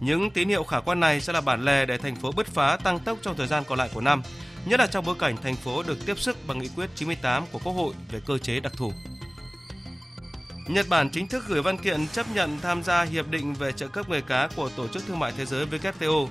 Những tín hiệu khả quan này sẽ là bản lề để thành phố bứt phá tăng tốc trong thời gian còn lại của năm, nhất là trong bối cảnh thành phố được tiếp sức bằng nghị quyết 98 của Quốc hội về cơ chế đặc thù. Nhật Bản chính thức gửi văn kiện chấp nhận tham gia hiệp định về trợ cấp nghề cá của Tổ chức Thương mại Thế giới WTO.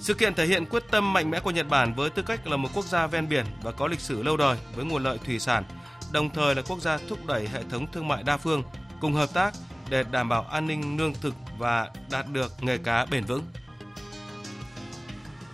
Sự kiện thể hiện quyết tâm mạnh mẽ của Nhật Bản với tư cách là một quốc gia ven biển và có lịch sử lâu đời với nguồn lợi thủy sản, đồng thời là quốc gia thúc đẩy hệ thống thương mại đa phương cùng hợp tác để đảm bảo an ninh lương thực và đạt được nghề cá bền vững.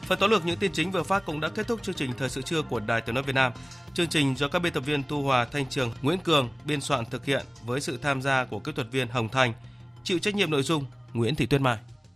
Phần tóm lược những tin chính vừa phát cũng đã kết thúc chương trình thời sự trưa của Đài Tiếng nói Việt Nam. Chương trình do các biên tập viên Tu Hòa, Thanh Trường, Nguyễn Cường biên soạn thực hiện với sự tham gia của kỹ thuật viên Hồng Thành, chịu trách nhiệm nội dung Nguyễn Thị Tuyết Mai.